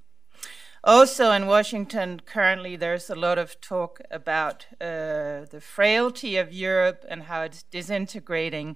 Also, in Washington, currently, there's a lot of talk about uh, the frailty of Europe and how it's disintegrating.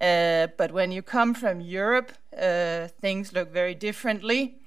Uh, but when you come from Europe, uh, things look very differently.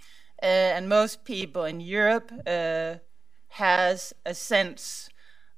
Uh, and most people in Europe uh, has a sense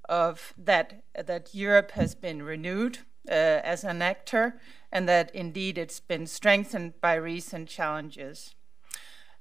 of that that Europe has been renewed uh, as an actor, and that indeed it's been strengthened by recent challenges.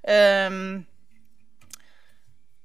Um,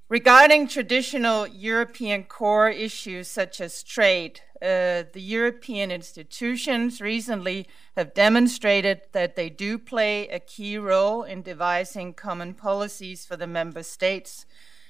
Regarding traditional European core issues such as trade, uh, the European institutions recently have demonstrated that they do play a key role in devising common policies for the member states,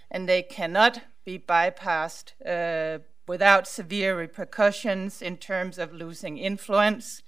and they cannot be bypassed uh, without severe repercussions in terms of losing influence.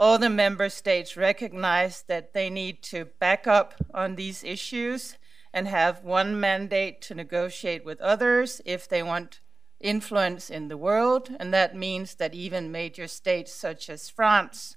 All the member states recognize that they need to back up on these issues and have one mandate to negotiate with others if they want influence in the world. And that means that even major states such as France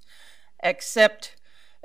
accept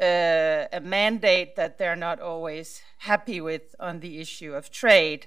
uh, a mandate that they're not always happy with on the issue of trade.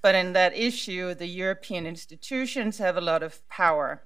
But in that issue, the European institutions have a lot of power.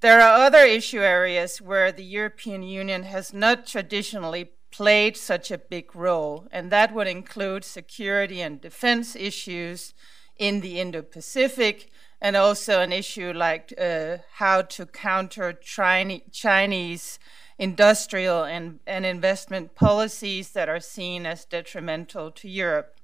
There are other issue areas where the European Union has not traditionally played such a big role, and that would include security and defense issues in the Indo Pacific, and also an issue like uh, how to counter Chinese industrial and, and investment policies that are seen as detrimental to Europe.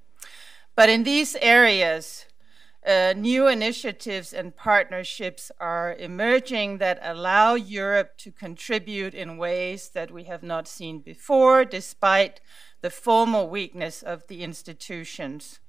But in these areas, uh, new initiatives and partnerships are emerging that allow Europe to contribute in ways that we have not seen before, despite the formal weakness of the institutions.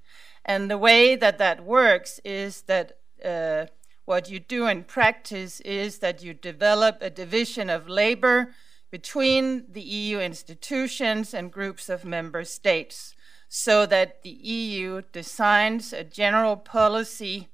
And the way that that works is that uh, what you do in practice is that you develop a division of labor between the EU institutions and groups of member states so that the EU designs a general policy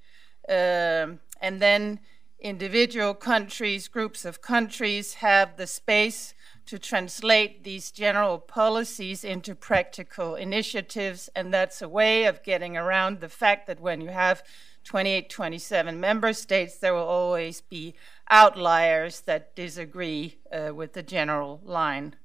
um, and then individual countries, groups of countries have the space to translate these general policies into practical initiatives. And that's a way of getting around the fact that when you have 28, 27 member states, there will always be outliers that disagree uh, with the general line.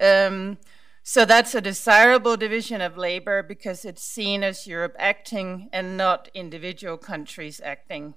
Um, so that's a desirable division of labor because it's seen as Europe acting and not individual countries acting.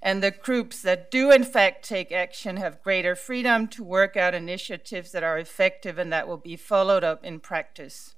And the groups that do, in fact, take action have greater freedom to work out initiatives that are effective and that will be followed up in practice.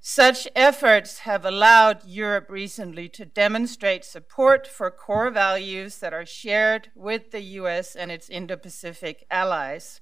Such efforts have allowed Europe recently to demonstrate support for core values that are shared with the US and its Indo Pacific allies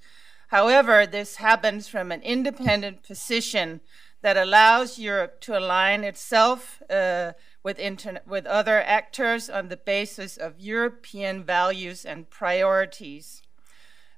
However, this happens from an independent position that allows Europe to align itself uh, with, with other actors on the basis of European values and priorities.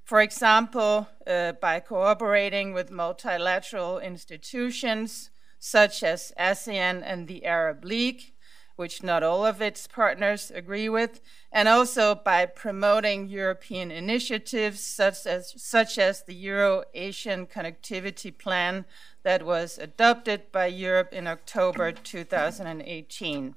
For example, uh, by cooperating with multilateral institutions such as ASEAN and the Arab League, which not all of its partners agree with, and also by promoting European initiatives such as, such as the Euro Asian Connectivity Plan that was adopted by Europe in October 2018.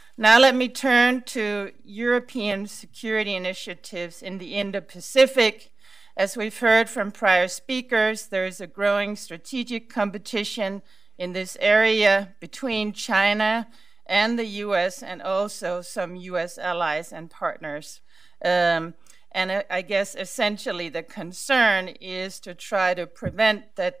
Now, let me turn to European security initiatives in the Indo Pacific. As we've heard from prior speakers, there is a growing strategic competition in this area between China and the US and also some US allies and partners. Um, and I guess essentially the concern is to try to prevent that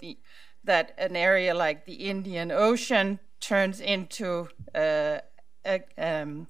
the that an area like the Indian Ocean turns into uh, a, um,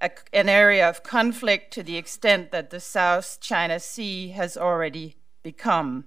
a, an area of conflict to the extent that the South China Sea has already become.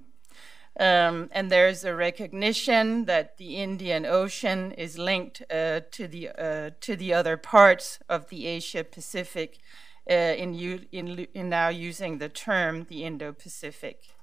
Um, and there's a recognition that the Indian Ocean is linked uh, to the uh, to the other parts of the Asia Pacific, uh, in, in, in now using the term the Indo-Pacific.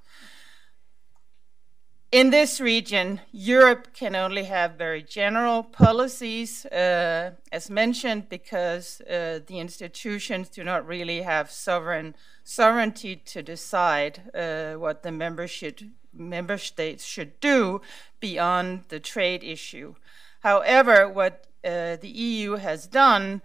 In this region, Europe can only have very general policies, uh, as mentioned, because uh, the institutions do not really have sovereign sovereignty to decide uh, what the membership member states should do beyond the trade issue. However, what uh, the EU has done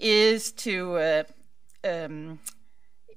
is to uh, um,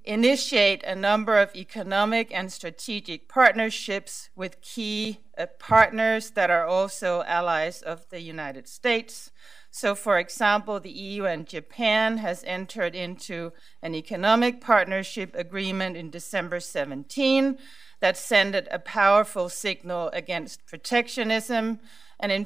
initiate a number of economic and strategic partnerships with key uh, partners that are also allies of the United States. So, for example, the EU and Japan has entered into an economic partnership agreement in December 17 that sent a powerful signal against protectionism And in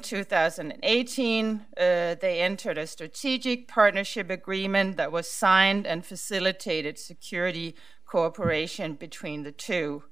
2018, uh, they entered a strategic partnership agreement that was signed and facilitated security cooperation between the two.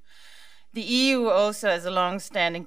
The EU also has a long-standing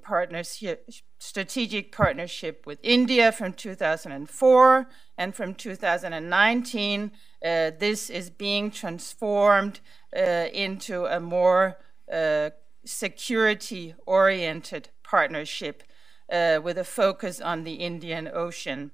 strategic partnership with India from 2004, and from 2019, uh, this is being transformed uh, into a more uh, security-oriented partnership uh, with a focus on the Indian Ocean.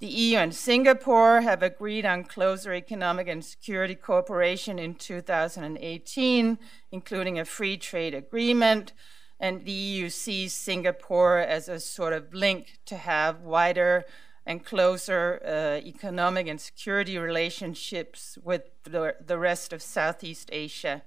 The EU and Singapore have agreed on closer economic and security cooperation in 2018, including a free trade agreement. And the EU sees Singapore as a sort of link to have wider and closer uh, economic and security relationships with the, the rest of Southeast Asia.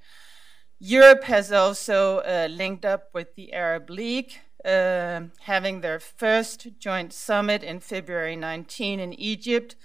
Europe has also uh, linked up with the Arab League uh, having their first joint summit in February 19 in Egypt.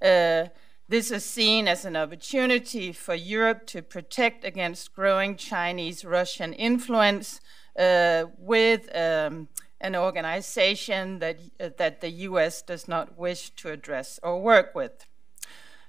Uh, this is seen as an opportunity for Europe to protect against growing Chinese Russian influence uh, with um, an organization that, uh, that the US does not wish to address or work with.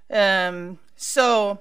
Um, so,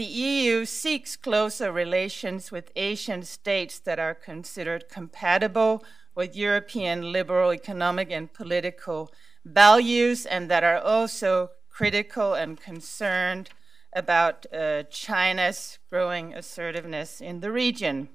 the EU seeks closer relations with Asian states that are considered compatible with European liberal economic and political values and that are also critical and concerned about uh, China's growing assertiveness in the region.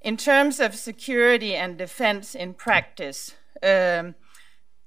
In terms of security and defense in practice, um,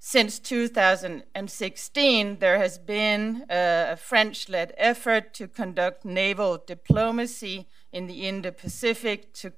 since 2016, there has been a French led effort to conduct naval diplomacy in the Indo Pacific to,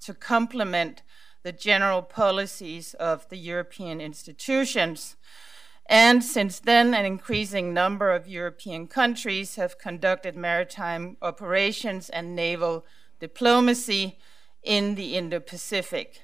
to complement the general policies of the European institutions. And since then, an increasing number of European countries have conducted maritime operations and naval diplomacy in the Indo Pacific.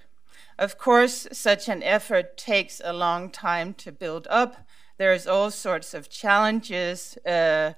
Of course, such an effort takes a long time to build up. There's all sorts of challenges uh,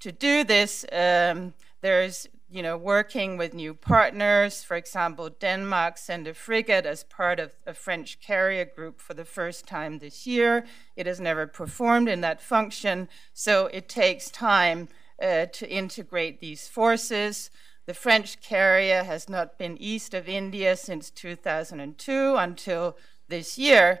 to do this. Um, there's you know, working with new partners. For example, Denmark sent a frigate as part of a French carrier group for the first time this year. It has never performed in that function, so it takes time uh, to integrate these forces. The French carrier has not been east of India since 2002 until this year.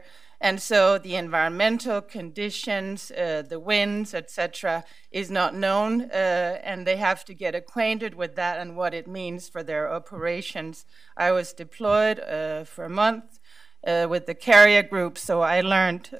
And so the environmental conditions, uh, the winds, etc., is not known, uh, and they have to get acquainted with that and what it means for their operations. I was deployed uh, for a month uh, with the carrier group, so I learned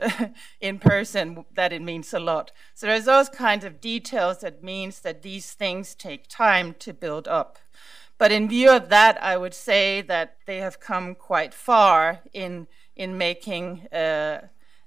in person that it means a lot. So there's those kinds of details that means that these things take time to build up. But in view of that, I would say that they have come quite far in in making uh,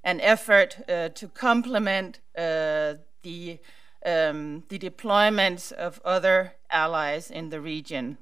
an effort uh, to complement uh, the um, the deployments of other allies in the region.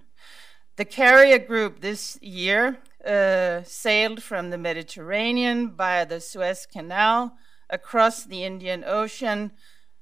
The carrier group this year uh, sailed from the Mediterranean via the Suez Canal across the Indian Ocean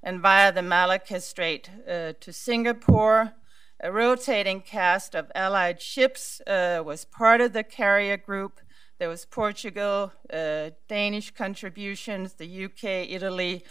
and via the Malacca Strait uh, to Singapore. A rotating cast of allied ships uh, was part of the carrier group. There was Portugal, uh, Danish contributions, the UK, Italy,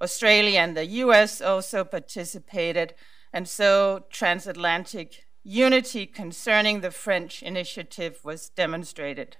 Australia, and the US also participated. And so transatlantic unity concerning the French initiative was demonstrated.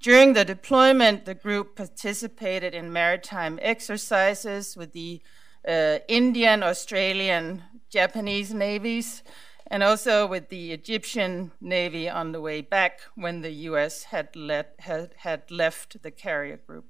During the deployment, the group participated in maritime exercises with the uh, Indian, Australian, Japanese navies, and also with the Egyptian Navy on the way back when the US had, let, had, had left the carrier group.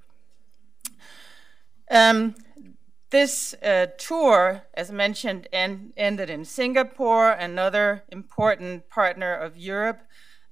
Um, this uh, tour, as mentioned, en- ended in Singapore, another important partner of Europe.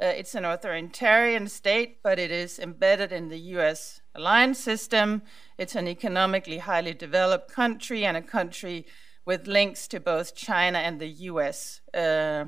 Uh, it's an authoritarian state, but it is embedded in the US alliance system. It's an economically highly developed country and a country with links to both China and the US. Uh,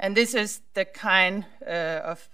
and this is the kind uh, of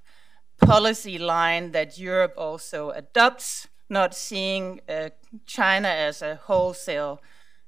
policy line that Europe also adopts not seeing uh, China as a wholesale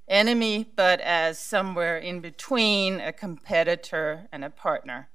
enemy, but as somewhere in between a competitor and a partner.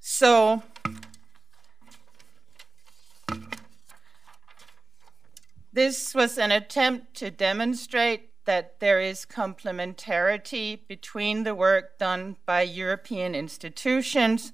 So, this was an attempt to demonstrate that there is complementarity between the work done by European institutions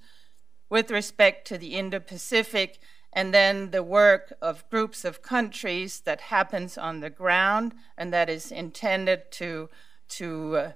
with respect to the Indo Pacific and then the work of groups of countries that happens on the ground and that is intended to, to uh,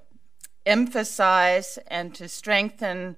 emphasize and to strengthen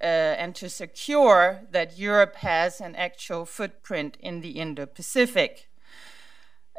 uh, and to secure that Europe has an actual footprint in the Indo Pacific.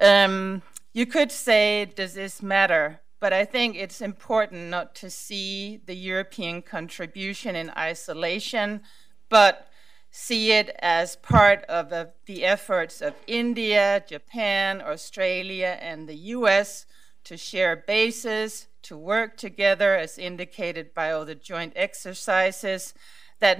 Um, you could say, does this matter? But I think it's important not to see the European contribution in isolation, but see it as part of the, the efforts of India, Japan, Australia, and the US to share bases, to work together as indicated by all the joint exercises. That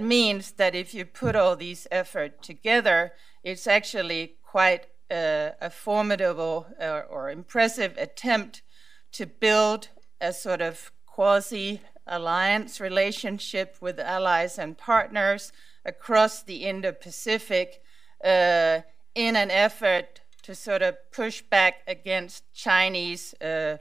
means that if you put all these efforts together, it's actually quite a, a formidable or, or impressive attempt to build a sort of quasi alliance relationship with allies and partners across the Indo Pacific uh, in an effort to sort of push back against Chinese uh,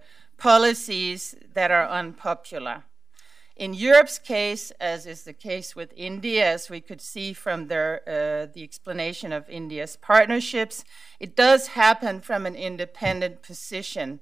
policies that are unpopular. In Europe's case, as is the case with India, as we could see from their, uh, the explanation of India's partnerships, it does happen from an independent position.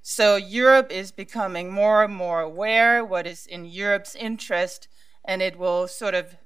So Europe is becoming more and more aware what is in Europe's interest, and it will sort of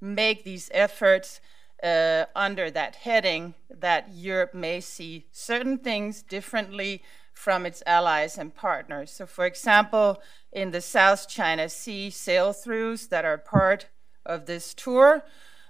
make these efforts uh, under that heading that Europe may see certain things differently from its allies and partners. So, for example, in the South China Sea sail throughs that are part of this tour,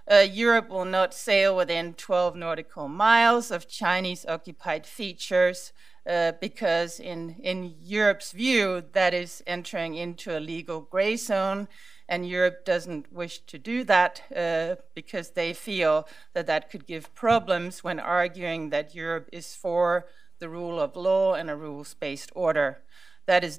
uh, Europe will not sail within 12 nautical miles of Chinese occupied features uh, because, in, in Europe's view, that is entering into a legal gray zone and Europe doesn't wish to do that uh, because they feel that that could give problems when arguing that Europe is for the rule of law and a rules based order. That is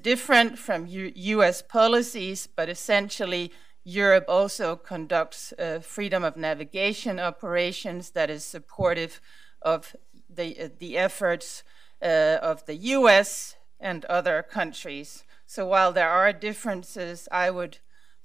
different from U- US policies, but essentially, Europe also conducts uh, freedom of navigation operations that is supportive of the, uh, the efforts uh, of the US and other countries. So while there are differences, I would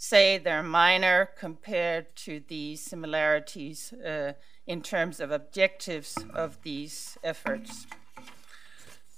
say they're minor compared to the similarities uh, in terms of objectives of these efforts.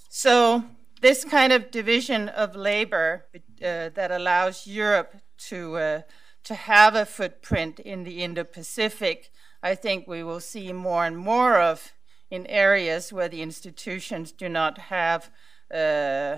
So, this kind of division of labor uh, that allows Europe to, uh, to have a footprint in the Indo Pacific, I think we will see more and more of in areas where the institutions do not have uh,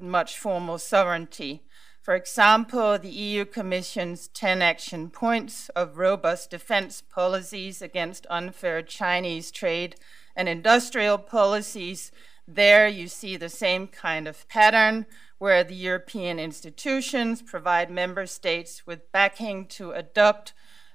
much formal sovereignty. For example, the EU Commission's 10 action points of robust defense policies against unfair Chinese trade and industrial policies. There you see the same kind of pattern where the European institutions provide member states with backing to adopt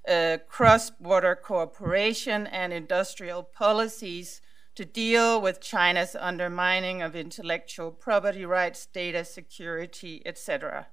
uh, cross border cooperation and industrial policies to deal with China's undermining of intellectual property rights, data security, etc.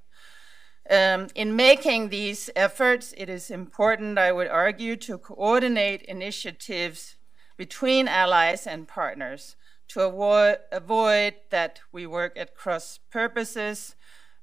Um, in making these efforts, it is important, I would argue, to coordinate initiatives between allies and partners to avoid, avoid that we work at cross purposes.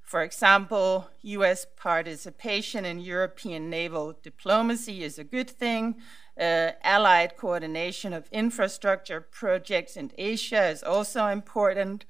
For example, US participation in European naval diplomacy is a good thing. Uh, allied coordination of infrastructure projects in Asia is also important.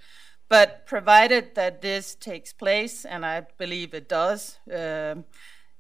But provided that this takes place, and I believe it does, uh,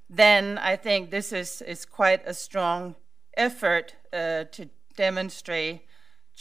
then I think this is, is quite a strong effort uh, to demonstrate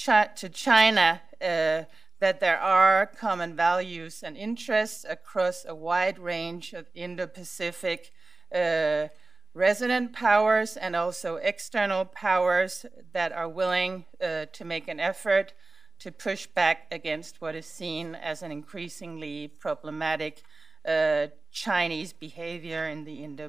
chi- to China uh, that there are common values and interests across a wide range of Indo Pacific uh, resident powers and also external powers that are willing uh, to make an effort to push back against what is seen as an increasingly problematic uh, Chinese behavior in the Indo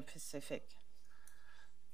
Pacific.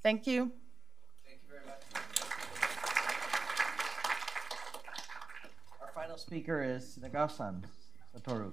Thank you. Thank you very much. Our final speaker is Nagao-san Satoru.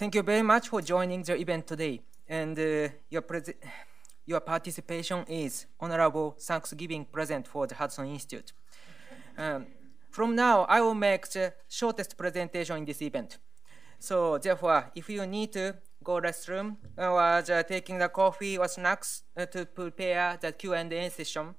Thank you very much for joining the event today. And uh, your, your participation is honorable Thanksgiving present for the Hudson Institute. Um, from now, I will make the shortest presentation in this event. So therefore, if you need to go restroom or the taking the coffee or snacks uh, to prepare the Q&A session,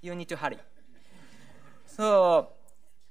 you need to hurry. So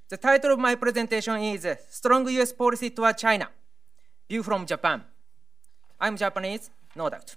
the title of my presentation is Strong U.S. Policy Toward China, View from Japan. I'm Japanese, no doubt.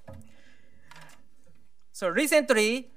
So recently,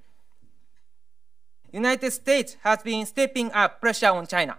United States has been stepping up pressure on China.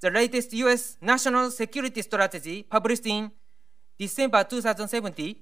The latest U.S. national security strategy published in December 2017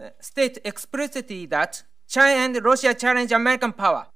uh, states explicitly that China and Russia challenge American power.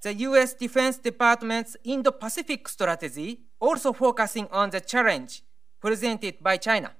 The U.S. Defense Department's Indo-Pacific strategy also focusing on the challenge presented by China.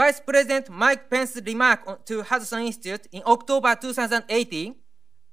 Vice President Mike Pence's remark to Hudson Institute in October 2018,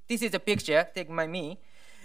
this is a picture taken by me,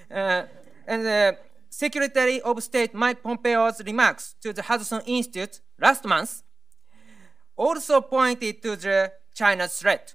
uh, and uh, Secretary of State Mike Pompeo's remarks to the Hudson Institute last month also pointed to the China threat.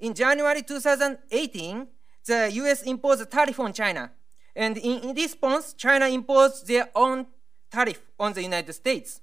In January 2018, the US imposed a tariff on China, and in, in response, China imposed their own tariff on the United States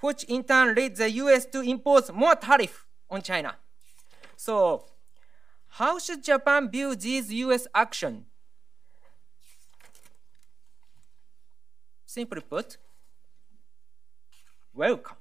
which in turn led the US to impose more tariff on China. So, how should Japan view these US action? Simply put, welcome.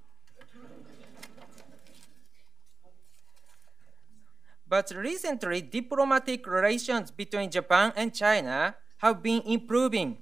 but recently, diplomatic relations between Japan and China have been improving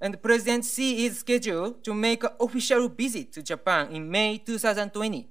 and President Xi is scheduled to make an official visit to Japan in May 2020.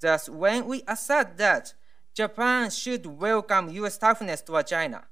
Thus, when we assert that Japan should welcome U.S. toughness toward China,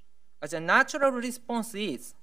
as a natural response is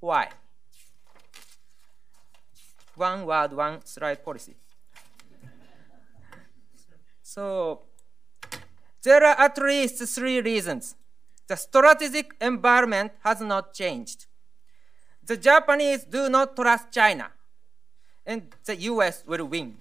why? One word, one slide policy. so, there are at least three reasons. The strategic environment has not changed the Japanese do not trust China, and the US will win.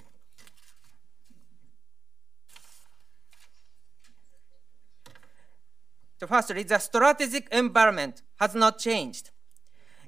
So firstly, the strategic environment has not changed.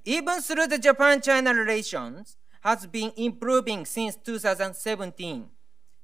Even through the Japan-China relations has been improving since 2017.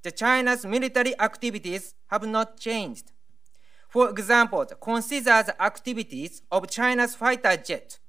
The China's military activities have not changed. For example, consider the activities of China's fighter jet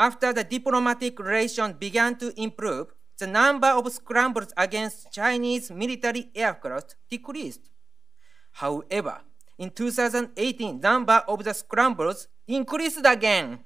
after the diplomatic relations began to improve, the number of scrambles against Chinese military aircraft decreased. However, in 2018, number of the scrambles increased again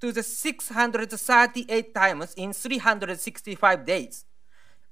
to the 638 times in 365 days.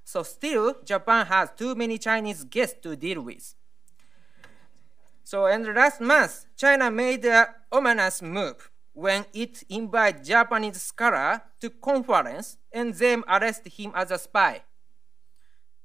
So still, Japan has too many Chinese guests to deal with. So, the last month, China made an ominous move when it invited Japanese scholar to conference and then arrest him as a spy.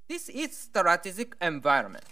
This is strategic environment.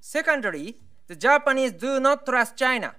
Secondly, the Japanese do not trust China.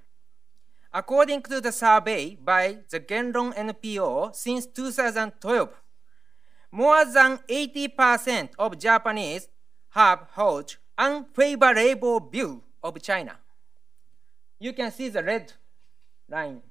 According to the survey by the Genron NPO since 2012, more than 80% of Japanese have held unfavorable view of China. You can see the red line.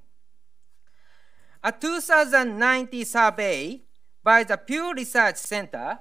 A 2019 survey by the Pew Research Center,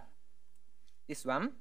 this one,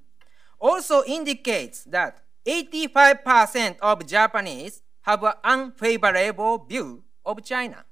also indicates that 85% of Japanese have an unfavorable view of China.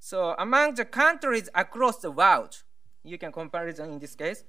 So among the countries across the world, you can compare it in this case,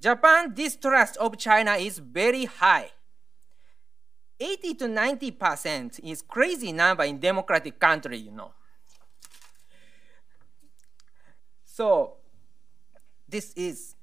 Japan distrust of China is very high. 80 to 90 percent is crazy number in democratic country, you know. So this is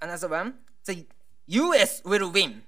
another one. The US will win.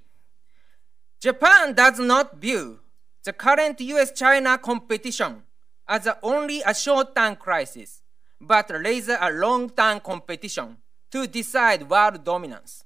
Japan does not view the current US-China competition as only a short-term crisis, but rather a long-term competition to decide world dominance.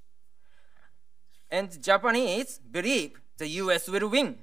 And Japanese believe the US will win.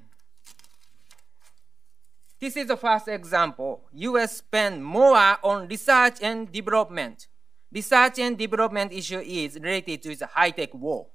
This is the first example. US spend more on research and development. Research and development issue is related to the high-tech war.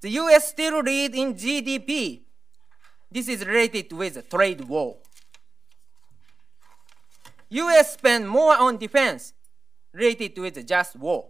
The US still lead in GDP. This is related with the trade war. US spend more on defense related with just war.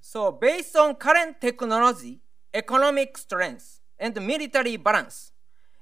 So based on current technology, economic strength, and military balance,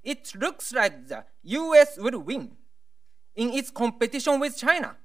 it looks like the US will win in its competition with China.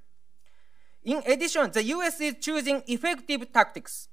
In addition, the US is choosing effective tactics.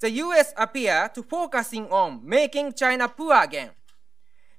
The US appear to focusing on making China poor again.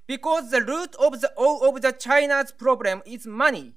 Because the root of the all of the China's problem is money,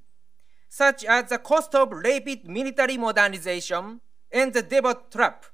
such as the cost of rapid military modernization and the debt trap.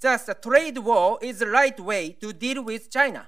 Thus, the trade war is the right way to deal with China.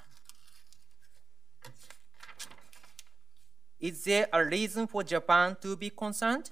Is there a reason for Japan to be concerned?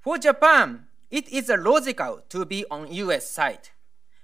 For Japan, it is logical to be on US side.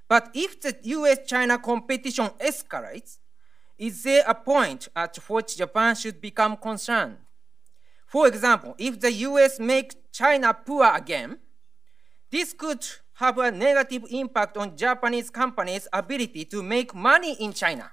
But if the US-China competition escalates, is there a point at which Japan should become concerned? For example, if the US makes China poor again, this could have a negative impact on Japanese companies' ability to make money in China.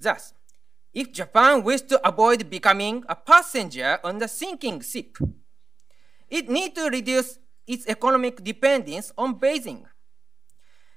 Thus, if Japan wishes to avoid becoming a passenger on the sinking ship, it needs to reduce its economic dependence on Beijing.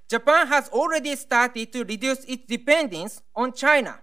Japan has already started to reduce its dependence on China.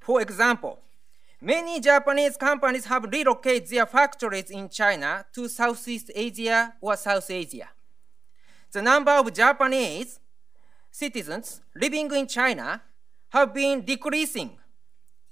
For example, many Japanese companies have relocated their factories in China to Southeast Asia or South Asia. The number of Japanese citizens living in China have been decreasing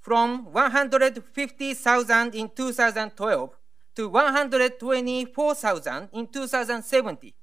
from 150,000 in 2012 to 124,000 in 2070.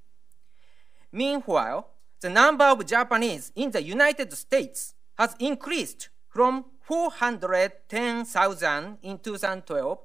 Meanwhile, the number of Japanese in the United States has increased from 410,000 in 2012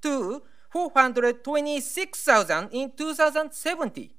to 426,000 in 2070.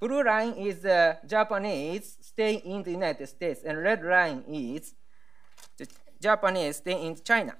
Blue line is the Japanese staying in the United States, and red line is the Japanese staying in China.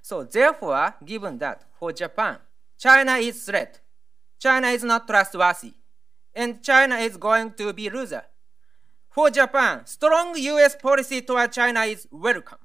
So therefore, given that for Japan, China is threat, China is not trustworthy, and China is going to be loser. For Japan, strong U.S. policy toward China is welcome,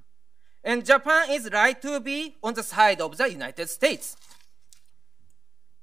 and Japan is right to be on the side of the United States.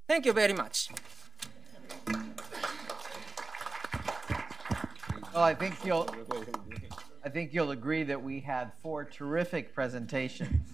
Thank you very much. Well, I think you'll, I think you'll agree that we had four terrific presentations.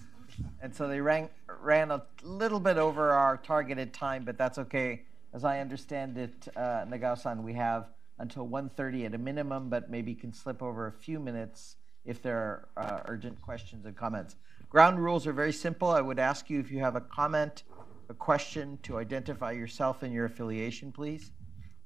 And so they ran, ran a little bit over our targeted time, but that's okay. As I understand it, uh, Nagao-san, we have until 1.30 at a minimum, but maybe can slip over a few minutes if there are uh, urgent questions and comments. Ground rules are very simple. I would ask you if you have a comment, a question, to identify yourself and your affiliation, please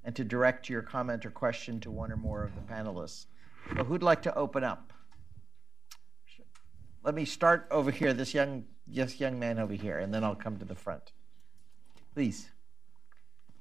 and to direct your comment or question to one or more of the panelists. So who'd like to open up? Let me start over here, this young, this young man over here, and then I'll come to the front. Please.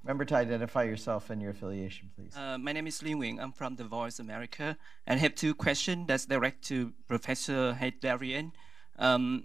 Remember to identify yourself and your affiliation, please. Uh, my name is Lin Wing. I'm from The Voice America. And I have two questions that's direct to Professor Heydarian. Um,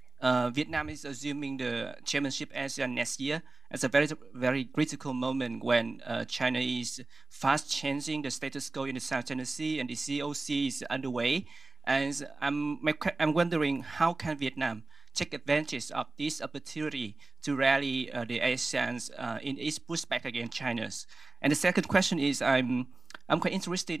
uh, Vietnam is assuming the chairmanship ASEAN next year. It's a very, very critical moment when uh, China is fast changing the status quo in the South China Sea and the COC is underway. And I'm, I'm wondering how can Vietnam take advantage of this opportunity to rally uh, the ASEAN's uh, in its pushback against China's. And the second question is I'm, I'm quite interested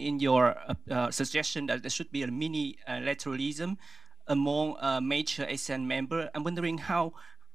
in your uh, uh suggestion that there should be a mini lateralism among uh, major ASEAN members. I'm wondering how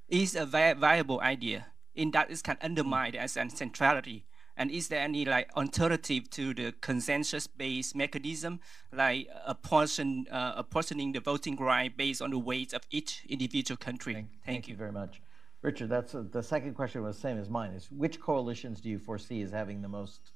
is a vi viable idea in that it can undermine the ASEAN centrality. And is there any like alternative to the consensus-based mechanism, like apportion, uh, apportioning the voting right based on the weight of each individual country? Thank, thank, thank you. you. very much. Richard, that's a, the second question was the same as mine. Is which coalitions do you foresee as having the most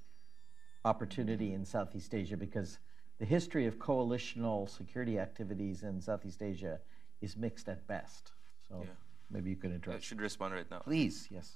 opportunity in Southeast Asia? Because the history of coalitional security activities in Southeast Asia is mixed at best. So yeah. maybe you could address. I should respond right now. Please, yes.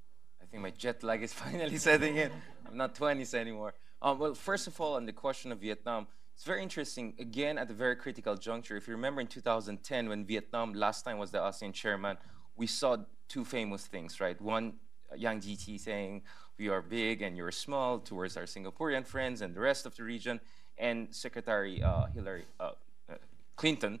Think my jet lag is finally setting in. I'm not 20s anymore. Um, well, first of all, on the question of Vietnam, it's very interesting. Again, at a very critical juncture. If you remember in 2010, when Vietnam last time was the ASEAN chairman, we saw two famous things, right? One, Yang Jiechi saying, we are big and you're small towards our Singaporean friends and the rest of the region. And Secretary uh, Hillary uh, uh, Clinton,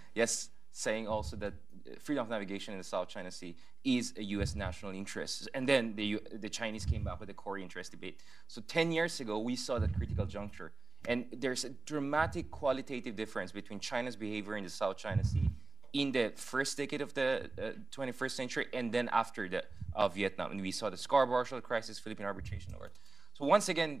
yes, saying also that freedom of navigation in the South China Sea is a U.S. national interest. And then the, the Chinese came back with the core interest debate. So 10 years ago, we saw that critical juncture. And there's a dramatic qualitative difference between China's behavior in the South China Sea in the first decade of the uh, 21st century and then after the uh, Vietnam. And we saw the Scarborough crisis, Philippine arbitration award. So once again,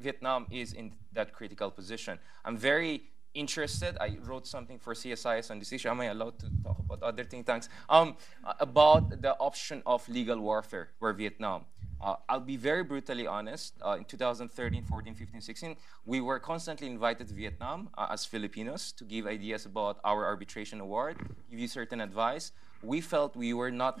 Vietnam is in that critical position. I'm very interested. I wrote something for CSIS on this issue. Am I allowed to talk about other think tanks? Um, about the option of legal warfare for Vietnam. Uh, I'll be very brutally honest. Uh, in 2013, 14, 15, 16, we were constantly invited to Vietnam uh, as Filipinos to give ideas about our arbitration award, give you certain advice. We felt we were not,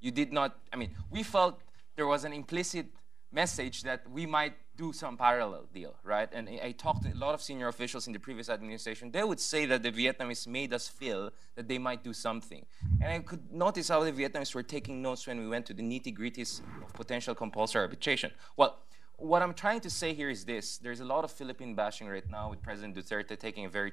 you did not, I mean, we felt there was an implicit message that we might do some parallel deal, right? And I talked to a lot of senior officials in the previous administration. They would say that the Vietnamese made us feel that they might do something. And I could notice how the Vietnamese were taking notes when we went to the nitty-gritties of potential compulsory arbitration. Well, what I'm trying to say here is this. There's a lot of Philippine bashing right now with President Duterte taking a very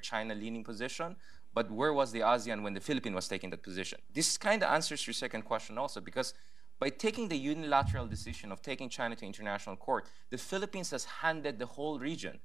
China-leaning position. But where was the ASEAN when the Philippines was taking that position? This kind of answers your second question also because by taking the unilateral decision of taking China to international court, the Philippines has handed the whole region,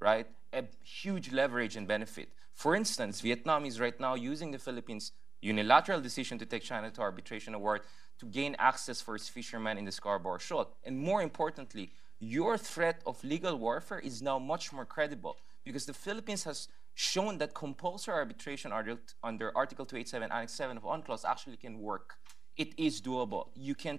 right, a huge leverage and benefit. For instance, Vietnam is right now using the Philippines' unilateral decision to take China to arbitration award to gain access for its fishermen in the Scarborough Shoal. And more importantly, your threat of legal warfare is now much more credible because the Philippines has shown that compulsory arbitration under Article 287, Annex 7 of UNCLOS actually can work it is doable. You can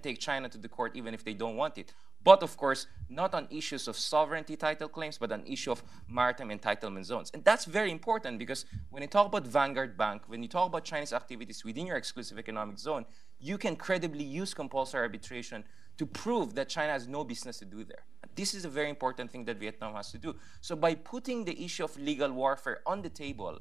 take China to the court even if they don't want it. But of course, not on issues of sovereignty title claims, but on issue of maritime entitlement zones. And that's very important because when you talk about Vanguard Bank, when you talk about Chinese activities within your exclusive economic zone, you can credibly use compulsory arbitration to prove that China has no business to do there. This is a very important thing that Vietnam has to do. So by putting the issue of legal warfare on the table,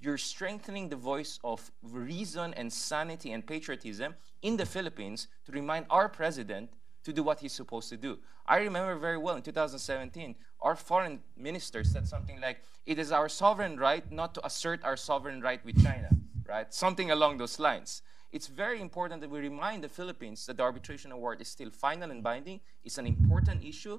you're strengthening the voice of reason and sanity and patriotism in the Philippines to remind our president to do what he's supposed to do. I remember very well in 2017, our foreign minister said something like, it is our sovereign right not to assert our sovereign right with China, right? Something along those lines. It's very important that we remind the Philippines that the arbitration award is still final and binding. It's an important issue,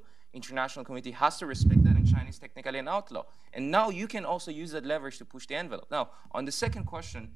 international community has to respect that, and China is technically an outlaw. And now you can also use that leverage to push the envelope. Now, on the second question,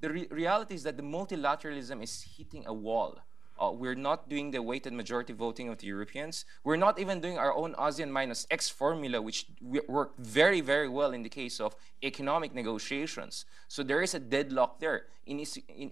the re reality is that the multilateralism is hitting a wall. Uh, we're not doing the weighted majority voting of the Europeans. We're not even doing our own ASEAN minus X formula, which worked very, very well in the case of economic negotiations. So there is a deadlock there. In,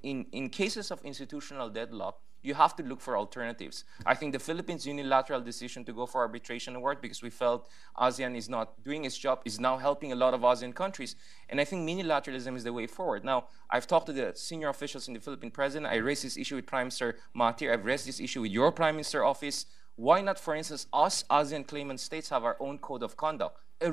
in, in cases of institutional deadlock, you have to look for alternatives. I think the Philippines' unilateral decision to go for arbitration award because we felt ASEAN is not doing its job is now helping a lot of ASEAN countries. And I think minilateralism is the way forward. Now, I've talked to the senior officials in the Philippine president. I raised this issue with Prime Minister Mahathir. I've raised this issue with your Prime Minister office. Why not, for instance, us ASEAN claimant states have our own code of conduct? a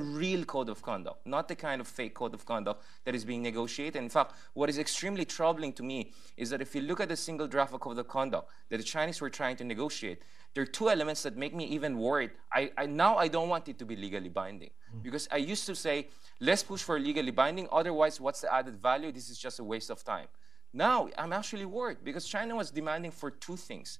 real code of conduct, not the kind of fake code of conduct that is being negotiated. In fact, what is extremely troubling to me is that if you look at the single draft of code of conduct that the Chinese were trying to negotiate, there are two elements that make me even worried. I, I now I don't want it to be legally binding mm. because I used to say, let's push for legally binding. Otherwise, what's the added value? This is just a waste of time. Now I'm actually worried because China was demanding for two things.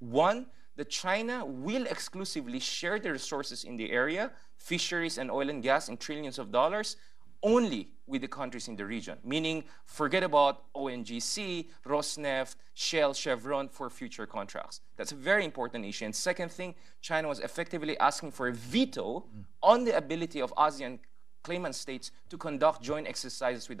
One, that China will exclusively share the resources in the area, fisheries and oil and gas in trillions of dollars, only with the countries in the region, meaning forget about ONGC, Rosneft, Shell, Chevron for future contracts. That's a very important issue. And second thing, China was effectively asking for a veto mm. on the ability of ASEAN claimant states to conduct joint exercises with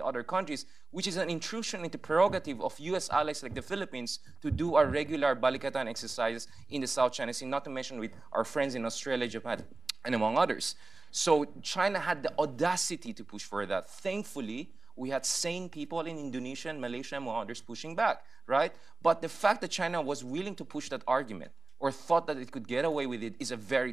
other countries, which is an intrusion into prerogative of U.S. allies like the Philippines to do our regular Balikatan exercises in the South China Sea, not to mention with our friends in Australia, Japan, and among others. So China had the audacity to push for that. Thankfully, we had sane people in Indonesia and Malaysia and others pushing back, right? But the fact that China was willing to push that argument or thought that it could get away with it is a very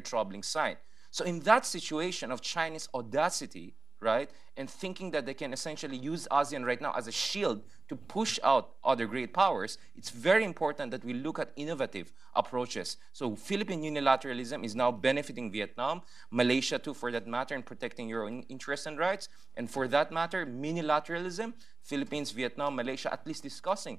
troubling sign. So in that situation of Chinese audacity, right, and thinking that they can essentially use ASEAN right now as a shield to push out other great powers, it's very important that we look at innovative approaches. So Philippine unilateralism is now benefiting Vietnam, Malaysia too for that matter, in protecting your own interests and rights. And for that matter, minilateralism, Philippines, Vietnam, Malaysia, at least discussing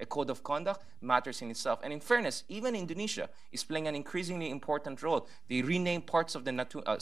a code of conduct matters in itself. And in fairness, even Indonesia is playing an increasingly important role. They rename parts of the Natuna, uh,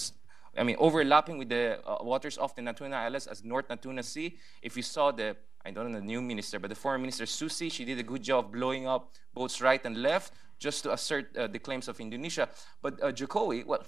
I mean, overlapping with the uh, waters of the Natuna Islands as North Natuna Sea. If you saw the, I don't know the new minister, but the foreign minister Susi, she did a good job blowing up boats right and left just to assert uh, the claims of Indonesia. But uh, Jokowi, well,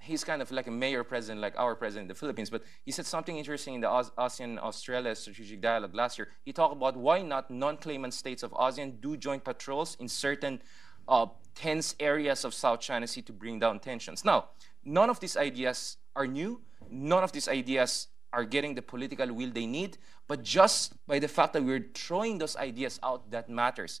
he's kind of like a mayor president, like our president in the Philippines. But he said something interesting in the ASEAN Australia Strategic Dialogue last year. He talked about why not non claimant states of ASEAN do joint patrols in certain uh, tense areas of South China Sea to bring down tensions. Now, none of these ideas are new, none of these ideas are getting the political will they need, but just by the fact that we're throwing those ideas out, that matters.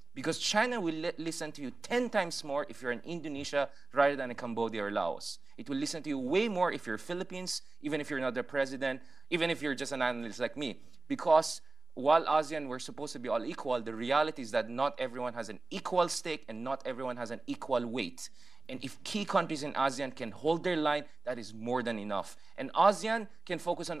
Because China will li listen to you 10 times more if you're in Indonesia rather than in Cambodia or Laos. It will listen to you way more if you're Philippines, even if you're not the president, even if you're just an analyst like me. Because while ASEAN we're supposed to be all equal, the reality is that not everyone has an equal stake and not everyone has an equal weight. And if key countries in ASEAN can hold their line, that is more than enough. And ASEAN can focus on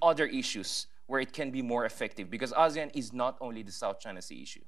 other issues where it can be more effective because ASEAN is not only the South China Sea issue.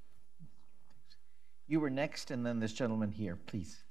You were next, and then this gentleman here, please.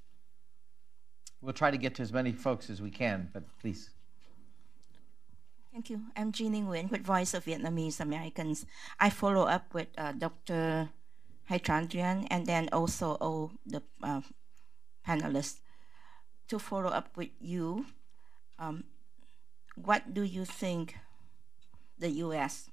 We'll try to get to as many folks as we can, but please. Thank you. I'm Jean Nguyen with Voice of Vietnamese Americans. I follow up with uh, Dr. Heydarian and then also all the uh, panelists to follow up with you. Um, what do you think the U.S.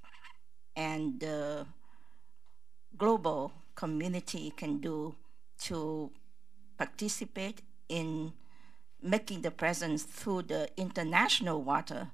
and the global community can do to participate in making the presence through the international water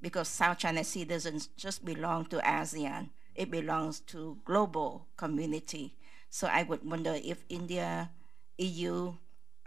because South China Sea doesn't just belong to ASEAN, it belongs to global community. So I would wonder if India, EU,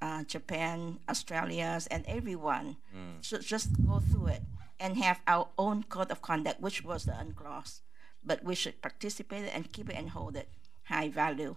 uh, Japan, Australia, and everyone mm. should just go through it and have our own code of conduct, which was the UNCLOS. But we should participate and keep it and hold it high value.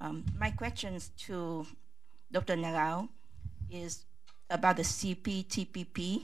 Um, my questions to Dr. Nagao is about the CPTPP.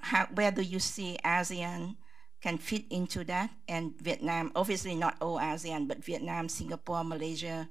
How, where do you see ASEAN can fit into that and Vietnam, obviously not all ASEAN, but Vietnam, Singapore, Malaysia,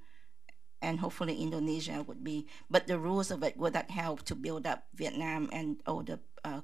and hopefully Indonesia would be, but the rules of it, would that help to build up Vietnam and all the uh,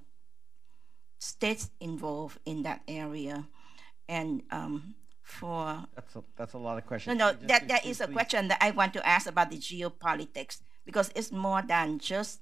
states involved in that area? And um, for that's a, that's a lot of questions. No, no, that, that is a question that I want to ask about the geopolitics because it's more than just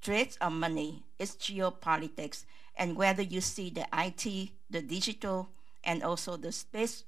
trade or money. It's geopolitics and whether you see the IT, the digital, and also the space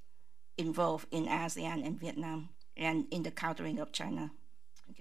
involved in ASEAN and Vietnam and in the countering of China.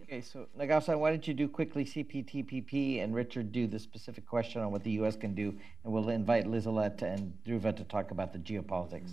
Okay, so Nagao-san, why don't you do quickly CPTPP and Richard do the specific question on what the U.S. can do, and we'll invite Liselotte and Dhruva to talk about the geopolitics.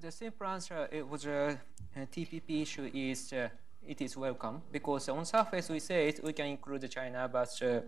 The simple answer it was uh, TPP issue is uh, it is welcome because on surface we say it, we can include China, but uh,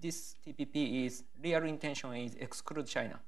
this TPP is real intention is exclude China.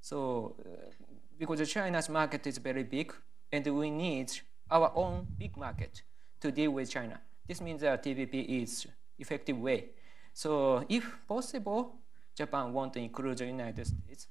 So uh, because China's market is very big and we need our own big market to deal with China. This means that TPP is effective way. So if possible, Japan want to include the United States.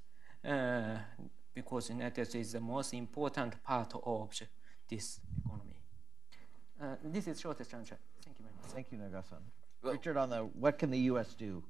Uh, because United States is the most important part of this economy. Uh, this is shortest answer. Thank you very much. Thank you, Nagao-san. Well, Richard, on the what can the U.S. do?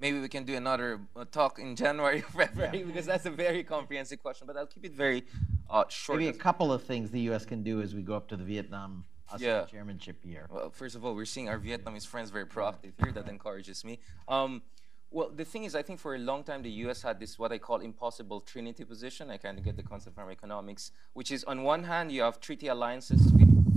Maybe we can do another uh, talk in January, or February, yeah. because that's a very comprehensive question. But I'll keep it very uh, short. Maybe a couple of things the U.S. can do as we go up to the Vietnam yeah. chairmanship year. Well, first of all, we're seeing our Vietnamese friends very proactive here. That encourages me. Um, well, the thing is, I think for a long time the U.S. had this what I call impossible trinity position. I kind of get the concept from economics, which is on one hand you have treaty alliances with the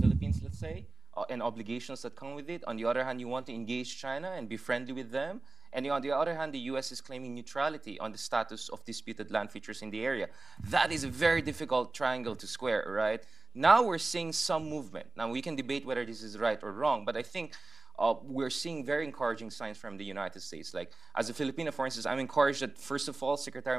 Philippines, let's say, uh, and obligations that come with it. On the other hand, you want to engage China and be friendly with them. And on the other hand, the U.S. is claiming neutrality on the status of disputed land features in the area. That is a very difficult triangle to square, right? Now we're seeing some movement. Now we can debate whether this is right or wrong, but I think uh, we're seeing very encouraging signs from the United States. Like, as a Filipino, for instance, I'm encouraged that, first of all, Secretary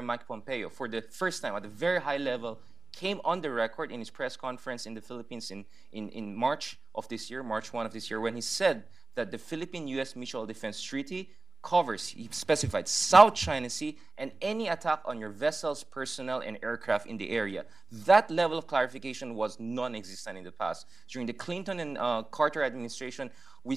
Mike Pompeo, for the first time at a very high level, came on the record in his press conference in the Philippines in, in, in March of this year, March 1 of this year, when he said that the Philippine US Mutual Defense Treaty covers, he specified South China Sea and any attack on your vessels, personnel, and aircraft in the area. That level of clarification was non existent in the past. During the Clinton and uh, Carter administration, we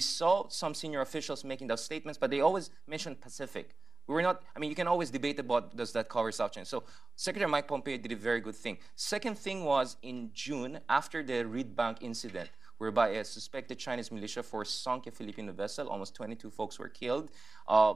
saw some senior officials making those statements, but they always mentioned Pacific. We were not, I mean, you can always debate about does that cover South China. So Secretary Mike Pompeo did a very good thing. Second thing was in June, after the Reed Bank incident, whereby a suspected Chinese militia force sunk a Filipino vessel. Almost 22 folks were killed. Uh,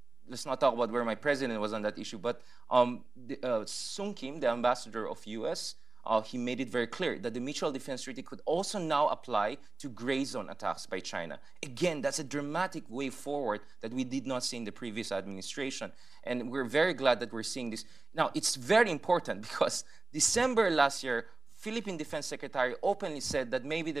let's not talk about where my president was on that issue, but um, the, uh, Sung Kim, the ambassador of U.S., uh, he made it very clear that the Mutual Defense Treaty could also now apply to gray zone attacks by China. Again, that's a dramatic way forward that we did not see in the previous administration. And we're very glad that we're seeing this. Now, it's very important because December last year, Philippine Defense Secretary openly said that maybe the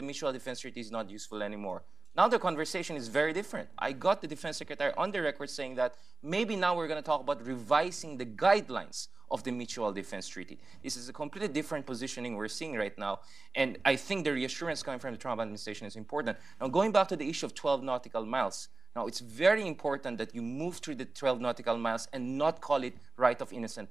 Mutual Defense Treaty is not useful anymore. Now the conversation is very different. I got the Defense Secretary on the record saying that maybe now we're going to talk about revising the guidelines of the Mutual Defense Treaty. This is a completely different positioning we're seeing right now. And I think the reassurance coming from the Trump administration is important. Now, going back to the issue of 12 nautical miles, now it's very important that you move through the 12 nautical miles and not call it right of innocent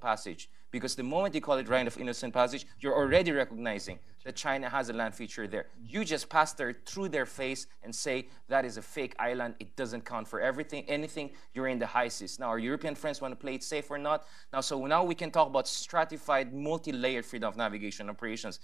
passage. Because the moment you call it right of innocent passage, you're already recognizing that China has a land feature there. You just pass there through their face and say that is a fake island. It doesn't count for everything, anything. You're in the high seas. Now, our European friends want to play it safe or not. Now, so now we can talk about stratified, multi-layered freedom of navigation operations.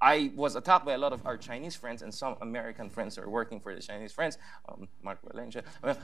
I was attacked by a lot of our Chinese friends and some American friends who are working for the Chinese friends, um, Mark Valencia,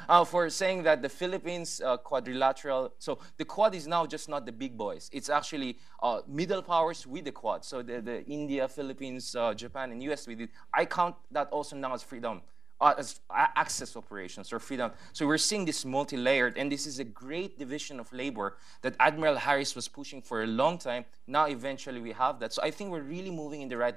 uh, for saying that the Philippines uh, quadrilateral, so the Quad is now just not the big boys. It's actually uh, middle powers with the Quad. So the, the India, Philippines, uh, Japan, and US with it. I count that also now as freedom Uh, as access operations or freedom. So we're seeing this multi-layered, and this is a great division of labor that Admiral Harris was pushing for a long time. Now eventually we have that. So I think we're really moving in the right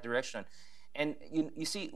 direction. And you, you see,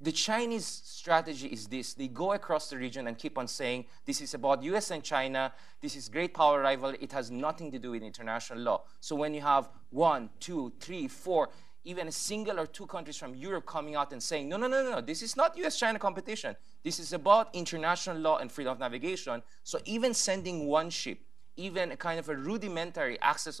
the Chinese strategy is this. They go across the region and keep on saying, this is about US and China, this is great power rival, it has nothing to do with international law. So when you have one, two, three, four, even a single or two countries from Europe coming out and saying, no, no, no, no, this is not US China competition. This is about international law and freedom of navigation. So even sending one ship, even a kind of a rudimentary access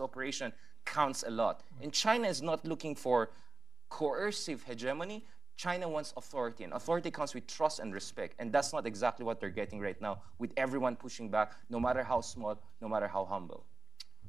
operation counts a lot. And China is not looking for coercive hegemony. China wants authority, and authority comes with trust and respect. And that's not exactly what they're getting right now, with everyone pushing back, no matter how small, no matter how humble.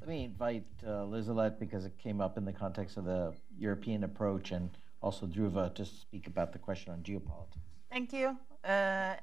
Let me invite uh, Liselotte because it came up in the context of the European approach and also Dhruva to speak about the question on geopolitics. Thank you. Uh,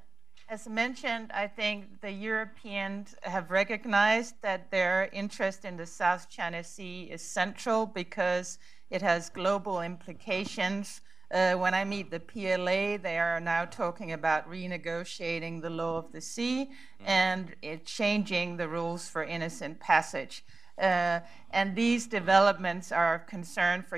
as mentioned, I think the Europeans have recognized that their interest in the South China Sea is central because it has global implications. Uh, when I meet the PLA, they are now talking about renegotiating the law of the sea mm-hmm. and changing the rules for innocent passage. Uh, and these developments are of concern for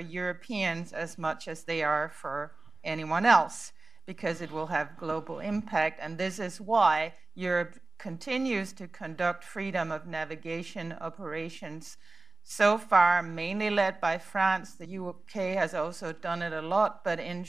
Europeans as much as they are for anyone else because it will have global impact. And this is why Europe continues to conduct freedom of navigation operations so far, mainly led by France. The UK has also done it a lot, but in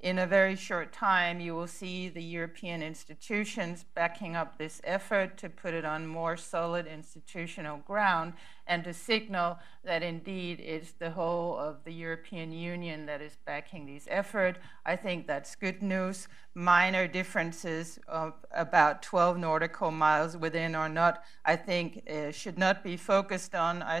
in a very short time, you will see the European institutions backing up this effort to put it on more solid institutional ground and to signal that indeed it's the whole of the European Union that is backing this effort. I think that's good news. Minor differences of about 12 nautical miles within or not, I think uh, should not be focused on. I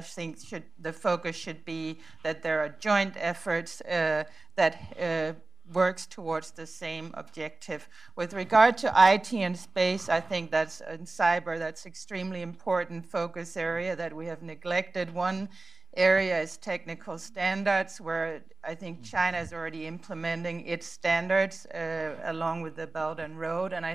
think should, the focus should be that there are joint efforts uh, that uh, works towards the same objective. With regard to IT and space, I think that's in cyber, that's extremely important focus area that we have neglected. One area is technical standards, where I think China is already implementing its standards uh, along with the Belt and Road, and I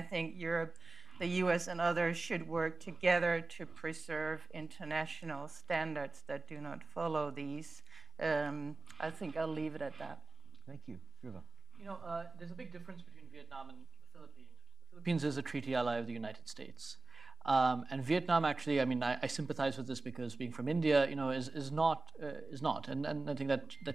think Europe, the US, and others should work together to preserve international standards that do not follow these. Um, I think I'll leave it at that. Thank you. Dhruva. You know, uh, there's a big difference between Vietnam and the Philippines. The Philippines is a treaty ally of the United States. Um, and Vietnam, actually, I mean, I, I, sympathize with this because being from India, you know, is, is not, uh, is not. And, and I think that, that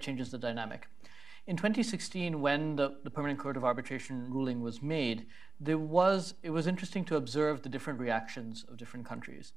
changes the dynamic. In 2016, when the, the Permanent Court of Arbitration ruling was made, there was, it was interesting to observe the different reactions of different countries.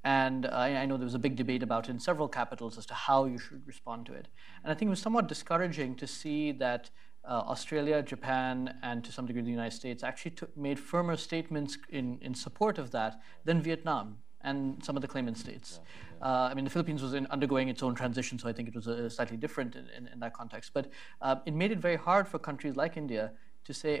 And I, I, know there was a big debate about in several capitals as to how you should respond to it. And I think it was somewhat discouraging to see that uh, Australia, Japan, and to some degree the United States actually took, made firmer statements in, in support of that than Vietnam and some of the claimant states. Uh, I mean, the Philippines was in, undergoing its own transition, so I think it was a, slightly different in, in, in, that context. But uh, it made it very hard for countries like India to say,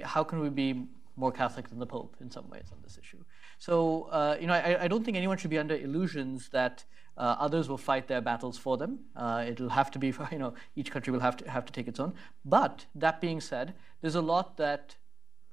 how can we be more Catholic than the Pope in some ways on this issue? So, uh, you know, I, I, don't think anyone should be under illusions that uh, others will fight their battles for them. Uh, it'll have to be, you know, each country will have to have to take its own. But that being said, there's a lot that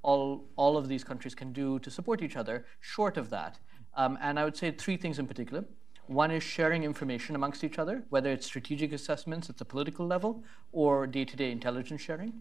all all of these countries can do to support each other. Short of that, um, and I would say three things in particular. One is sharing information amongst each other, whether it's strategic assessments at the political level or day-to-day intelligence sharing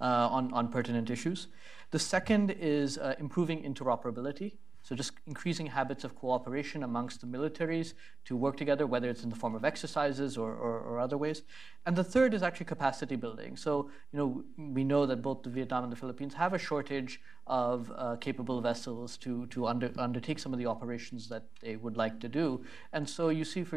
uh, on on pertinent issues. The second is uh, improving interoperability. So just increasing habits of cooperation amongst the militaries to work together, whether it's in the form of exercises or, or, or, other ways. And the third is actually capacity building. So, you know, we know that both the Vietnam and the Philippines have a shortage of uh, capable vessels to, to under, undertake some of the operations that they would like to do. And so you see, for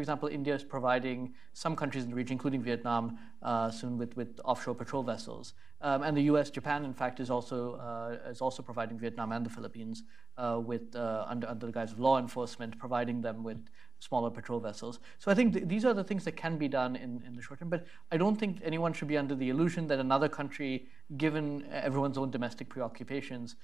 example, India is providing some countries in the region, including Vietnam, uh, soon with, with offshore patrol vessels. Um, and the U.S., Japan, in fact, is also uh, is also providing Vietnam and the Philippines uh, with uh, under, under the guise of law enforcement, providing them with smaller patrol vessels. So I think th- these are the things that can be done in, in the short term. But I don't think anyone should be under the illusion that another country, given everyone's own domestic preoccupations,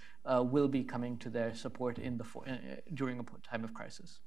uh, will be coming to their support in the uh, during a time of crisis.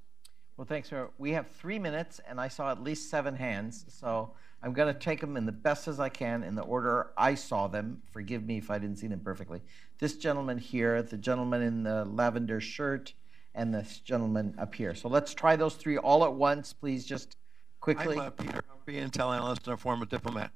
Well, thanks, sir. We have three minutes, and I saw at least seven hands. So I'm going to take them in the best as I can in the order I saw them. Forgive me if I didn't see them perfectly. This gentleman here, the gentleman in the lavender shirt, and this gentleman up here. So let's try those three all at once, please, just quickly. I'm uh, Peter Humphrey, intel analyst and a former diplomat.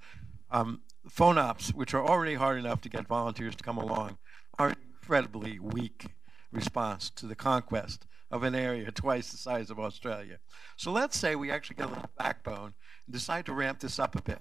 Um, FONOPs, which are already hard enough to get volunteers to come along, are an incredibly weak response to the conquest of an area twice the size of Australia. So let's say we actually get a little backbone decide to ramp this up a bit.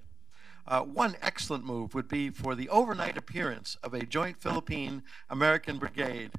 Uh, one excellent move would be for the overnight appearance of a joint Philippine American brigade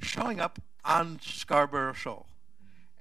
showing up on Scarborough Shoal.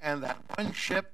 And that one ship,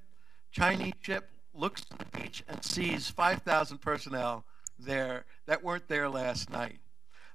Chinese ship, looks to the beach and sees 5,000 personnel there that weren't there last night.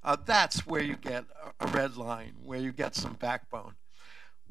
Uh, that's where you get a red line, where you get some backbone.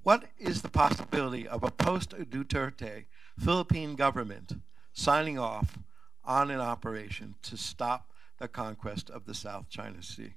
What is the possibility of a post Duterte Philippine government signing off on an operation to stop the conquest of the South China Sea?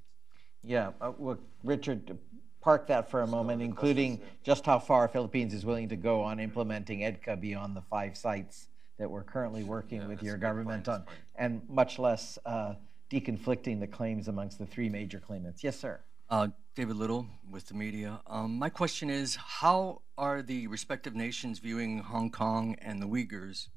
Yeah, uh, well, Richard, park that for a moment, including just how far Philippines is willing to go on implementing EDCA beyond the five sites that we're currently working yeah, with your government on, and much less uh, deconflicting the claims amongst the three major claimants. Yes, sir. Uh, David Little with the media. Um, my question is how are the respective nations viewing Hong Kong and the Uyghurs,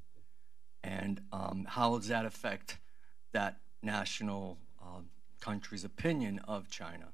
and um, how does that affect that national uh, country's opinion of China?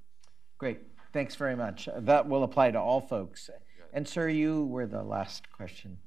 Great. Thanks very much. That will apply to all folks. And, sir, you were the last question.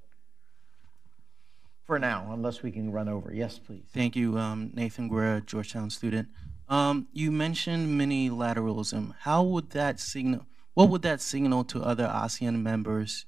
For now, unless we can run over. Yes, please. Thank you. Um, Nathan Guerra, Georgetown student. Um, you mentioned multilateralism. How would that signal? What would that signal to other ASEAN members,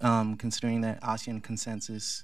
um, considering that ASEAN consensus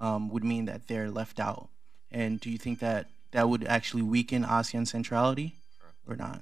um, would mean that they're left out? And do you think that that would actually weaken ASEAN centrality, or not?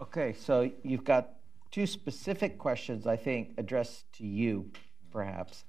Okay, so you've got two specific questions, I think, addressed to you, perhaps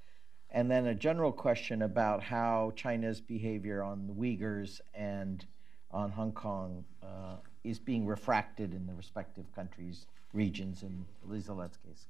and then a general question about how China's behavior on the Uyghurs and on Hong Kong uh, is being refracted in the respective countries, regions, in Liselotte's case.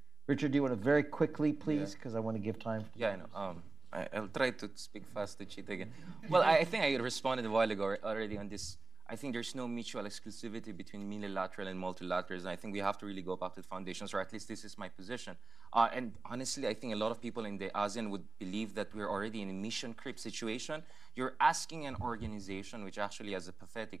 Richard, do you want to very quickly, please, because yeah. I want to give time. Yeah, I know. Um, I, will try to speak fast to cheat again. Well, I, I, think I responded a while ago already on this. I think there's no mutual exclusivity between unilateral and multilaterals, and I think we have to really go back to the foundations, or at least this is my position. Uh, and honestly, I think a lot of people in the ASEAN would believe that we're already in a mission creep situation. You're asking an organization which actually has a pathetic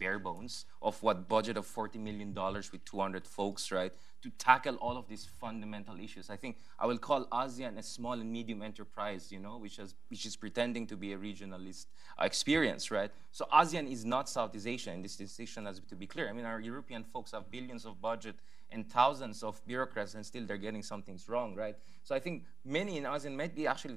bare bones of what budget of $40 million with 200 folks, right, to tackle all of these fundamental issues. I think I will call ASEAN a small and medium enterprise, you know, which is, which is pretending to be a regionalist experience, right? So ASEAN is not Southeast Asia, and this distinction has to be clear. I mean, our European folks have billions of budget and thousands of bureaucrats, and still they're getting some things wrong, right? So I think many in ASEAN might be actually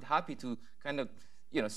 happy to kind of, you know,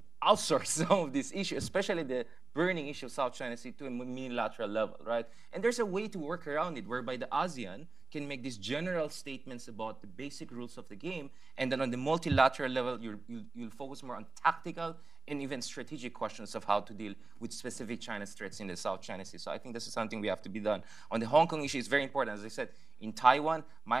outsource some of these issues, especially the burning issue of South China Sea to a unilateral level, right? And there's a way to work around it, whereby the ASEAN can make these general statements about the basic rules of the game, and then on the multilateral level, you will you'll focus more on tactical and even strategic questions of how to deal with specific China's threats in the South China Sea. So I think this is something we have to be done. On the Hong Kong issue, it's very important. As I said, in Taiwan, my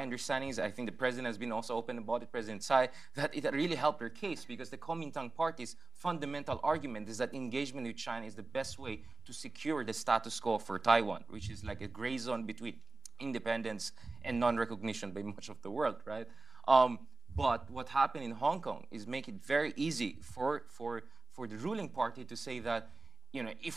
understanding is I think the president has been also open about it, President Tsai, that it really helped their case because the Kuomintang party's fundamental argument is that engagement with China is the best way to secure the status quo for Taiwan, which is like a gray zone between independence and non-recognition by much of the world, right? Um, but what happened in Hong Kong is make it very easy for, for for the ruling party to say that, you know, if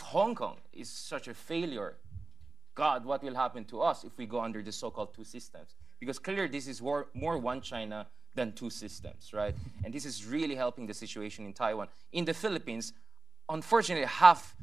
Hong Kong is such a failure, God, what will happen to us if we go under the so-called two systems? Because clearly this is more, more one China than two systems, right? And this is really helping the situation in Taiwan. In the Philippines, unfortunately, half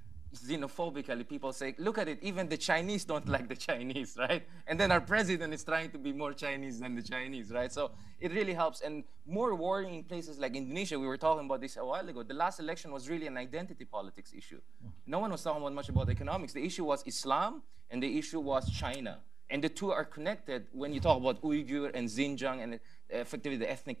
xenophobically people say, look at it, even the Chinese don't like the Chinese, right? And then our president is trying to be more Chinese than the Chinese, right? So it really helps. And more worrying in places like Indonesia, we were talking about this a while ago. The last election was really an identity politics issue. No one was talking about much about economics. The issue was Islam and the issue was China. And the two are connected when you talk about Uyghur and Xinjiang and effectively the ethnic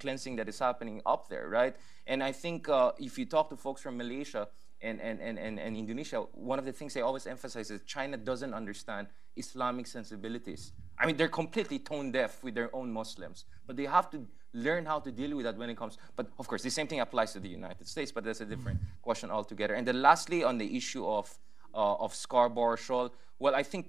cleansing that is happening up there, right? And I think uh, if you talk to folks from Malaysia, and, and, and, and, and Indonesia, one of the things they always emphasize is China doesn't understand Islamic sensibilities. I mean, they're completely tone deaf with their own Muslims, but they have to learn how to deal with that when it comes. But of course, the same thing applies to the United States, but that's a different question altogether. And then lastly, on the issue of uh, of Scarborough Shoal, well, I think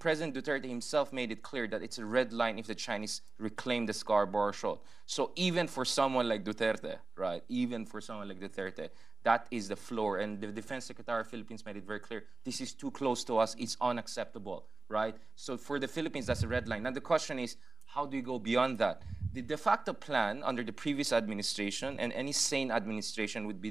President Duterte himself made it clear that it's a red line if the Chinese reclaim the Scarborough Shoal. So even for someone like Duterte, right, even for someone like Duterte, that is the floor. And the Defense Secretary of Philippines made it very clear this is too close to us, it's unacceptable, right? So for the Philippines, that's a red line. Now the question is, how do you go beyond that? The de facto plan under the previous administration and any sane administration would be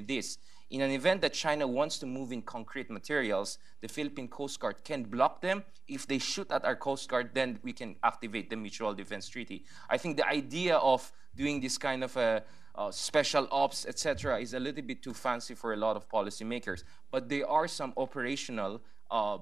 this. In an event that China wants to move in concrete materials, the Philippine Coast Guard can block them. If they shoot at our Coast Guard, then we can activate the Mutual Defense Treaty. I think the idea of doing this kind of a uh, special ops, etc., is a little bit too fancy for a lot of policymakers. But there are some operational uh,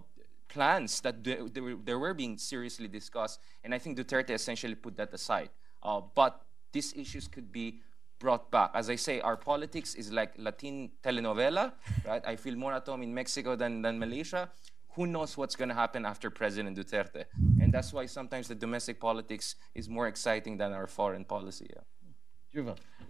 plans that they, were, were, being seriously discussed, and I think Duterte essentially put that aside. Uh, but these issues could be brought back. As I say, our politics is like Latin telenovela, right? I feel more at home in Mexico than, than Malaysia. Who knows what's going to happen after President Duterte? And that's why sometimes the domestic politics is more exciting than our foreign policy. Yeah.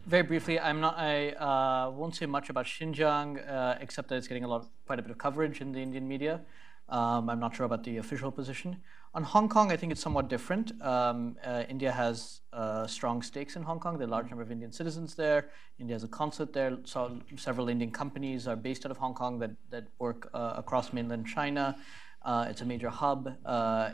Very briefly, I'm not. I uh, won't say much about Xinjiang, uh, except that it's getting a lot, quite a bit of coverage in the Indian media. Um, I'm not sure about the official position. On Hong Kong, I think it's somewhat different. Um, uh, India has uh, strong stakes in Hong Kong. There are a large number of Indian citizens there. India has a consulate there. So several Indian companies are based out of Hong Kong that, that work uh, across mainland China. Uh, it's a major hub. Uh,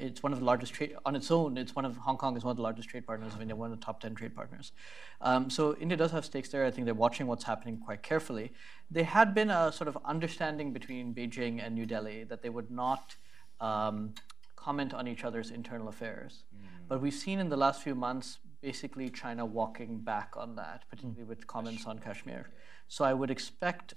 it's one of the largest trade on its own. It's one of Hong Kong is one of the largest trade partners of India, one of the top ten trade partners. Um, so India does have stakes there. I think they're watching what's happening quite carefully. There had been a sort of understanding between Beijing and New Delhi that they would not um, comment on each other's internal affairs. Mm. But we've seen in the last few months basically China walking back on that, particularly mm. with comments on Kashmir. So I would expect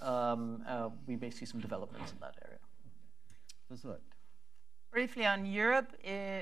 um, uh, we may see some developments in that area. That's right. Briefly on Europe,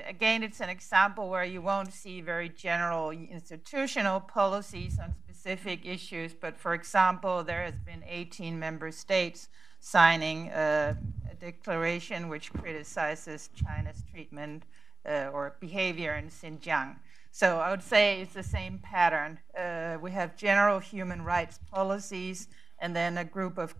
again, it's an example where you won't see very general institutional policies on specific issues. But for example, there has been 18 member states signing a, a declaration which criticizes China's treatment uh, or behavior in Xinjiang. So I would say it's the same pattern. Uh, we have general human rights policies, and then a group of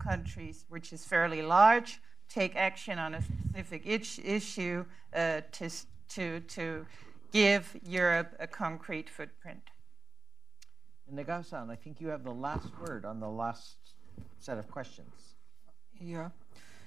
countries which is fairly large take action on a specific issue uh, to, to, to give Europe a concrete footprint. Nagao-san, I think you have the last word on the last set of questions. Yeah.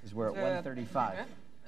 Because we're at 135.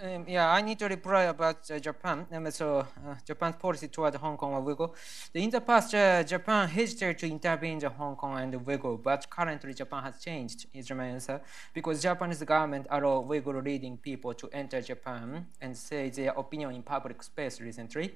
Um, yeah, I need to reply about uh, Japan. Um, so, uh, Japan's policy toward Hong Kong and Uyghur. In the past, uh, Japan hesitated to intervene in Hong Kong and Uyghur, but currently Japan has changed, is my answer, because Japanese government allow Uyghur leading people to enter Japan and say their opinion in public space recently.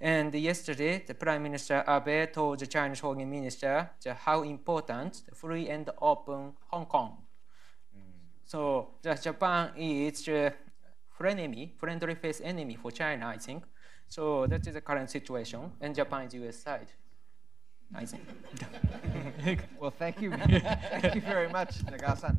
And yesterday, the Prime Minister Abe told the Chinese Foreign Minister how important the free and open Hong Kong. So the Japan is the frenemy, friendly face enemy for China, I think. So that is the current situation, and Japan is US side. I think. well, thank you, thank you very much, Nagao-san.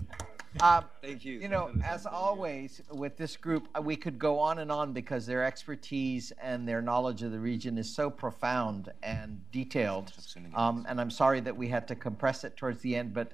Um, Thank you. You know, as always with this group, uh, we could go on and on because their expertise and their knowledge of the region is so profound and detailed. Um, and I'm sorry that we had to compress it towards the end, but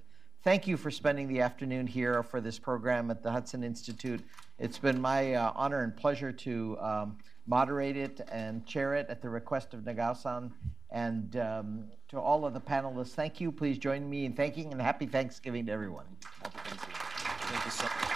thank you for spending the afternoon here for this program at the Hudson Institute. It's been my uh, honor and pleasure to um, moderate it and chair it at the request of Nagao-san. And um, to all of the panelists, thank you. Please join me in thanking and happy Thanksgiving to everyone. Thank you so much.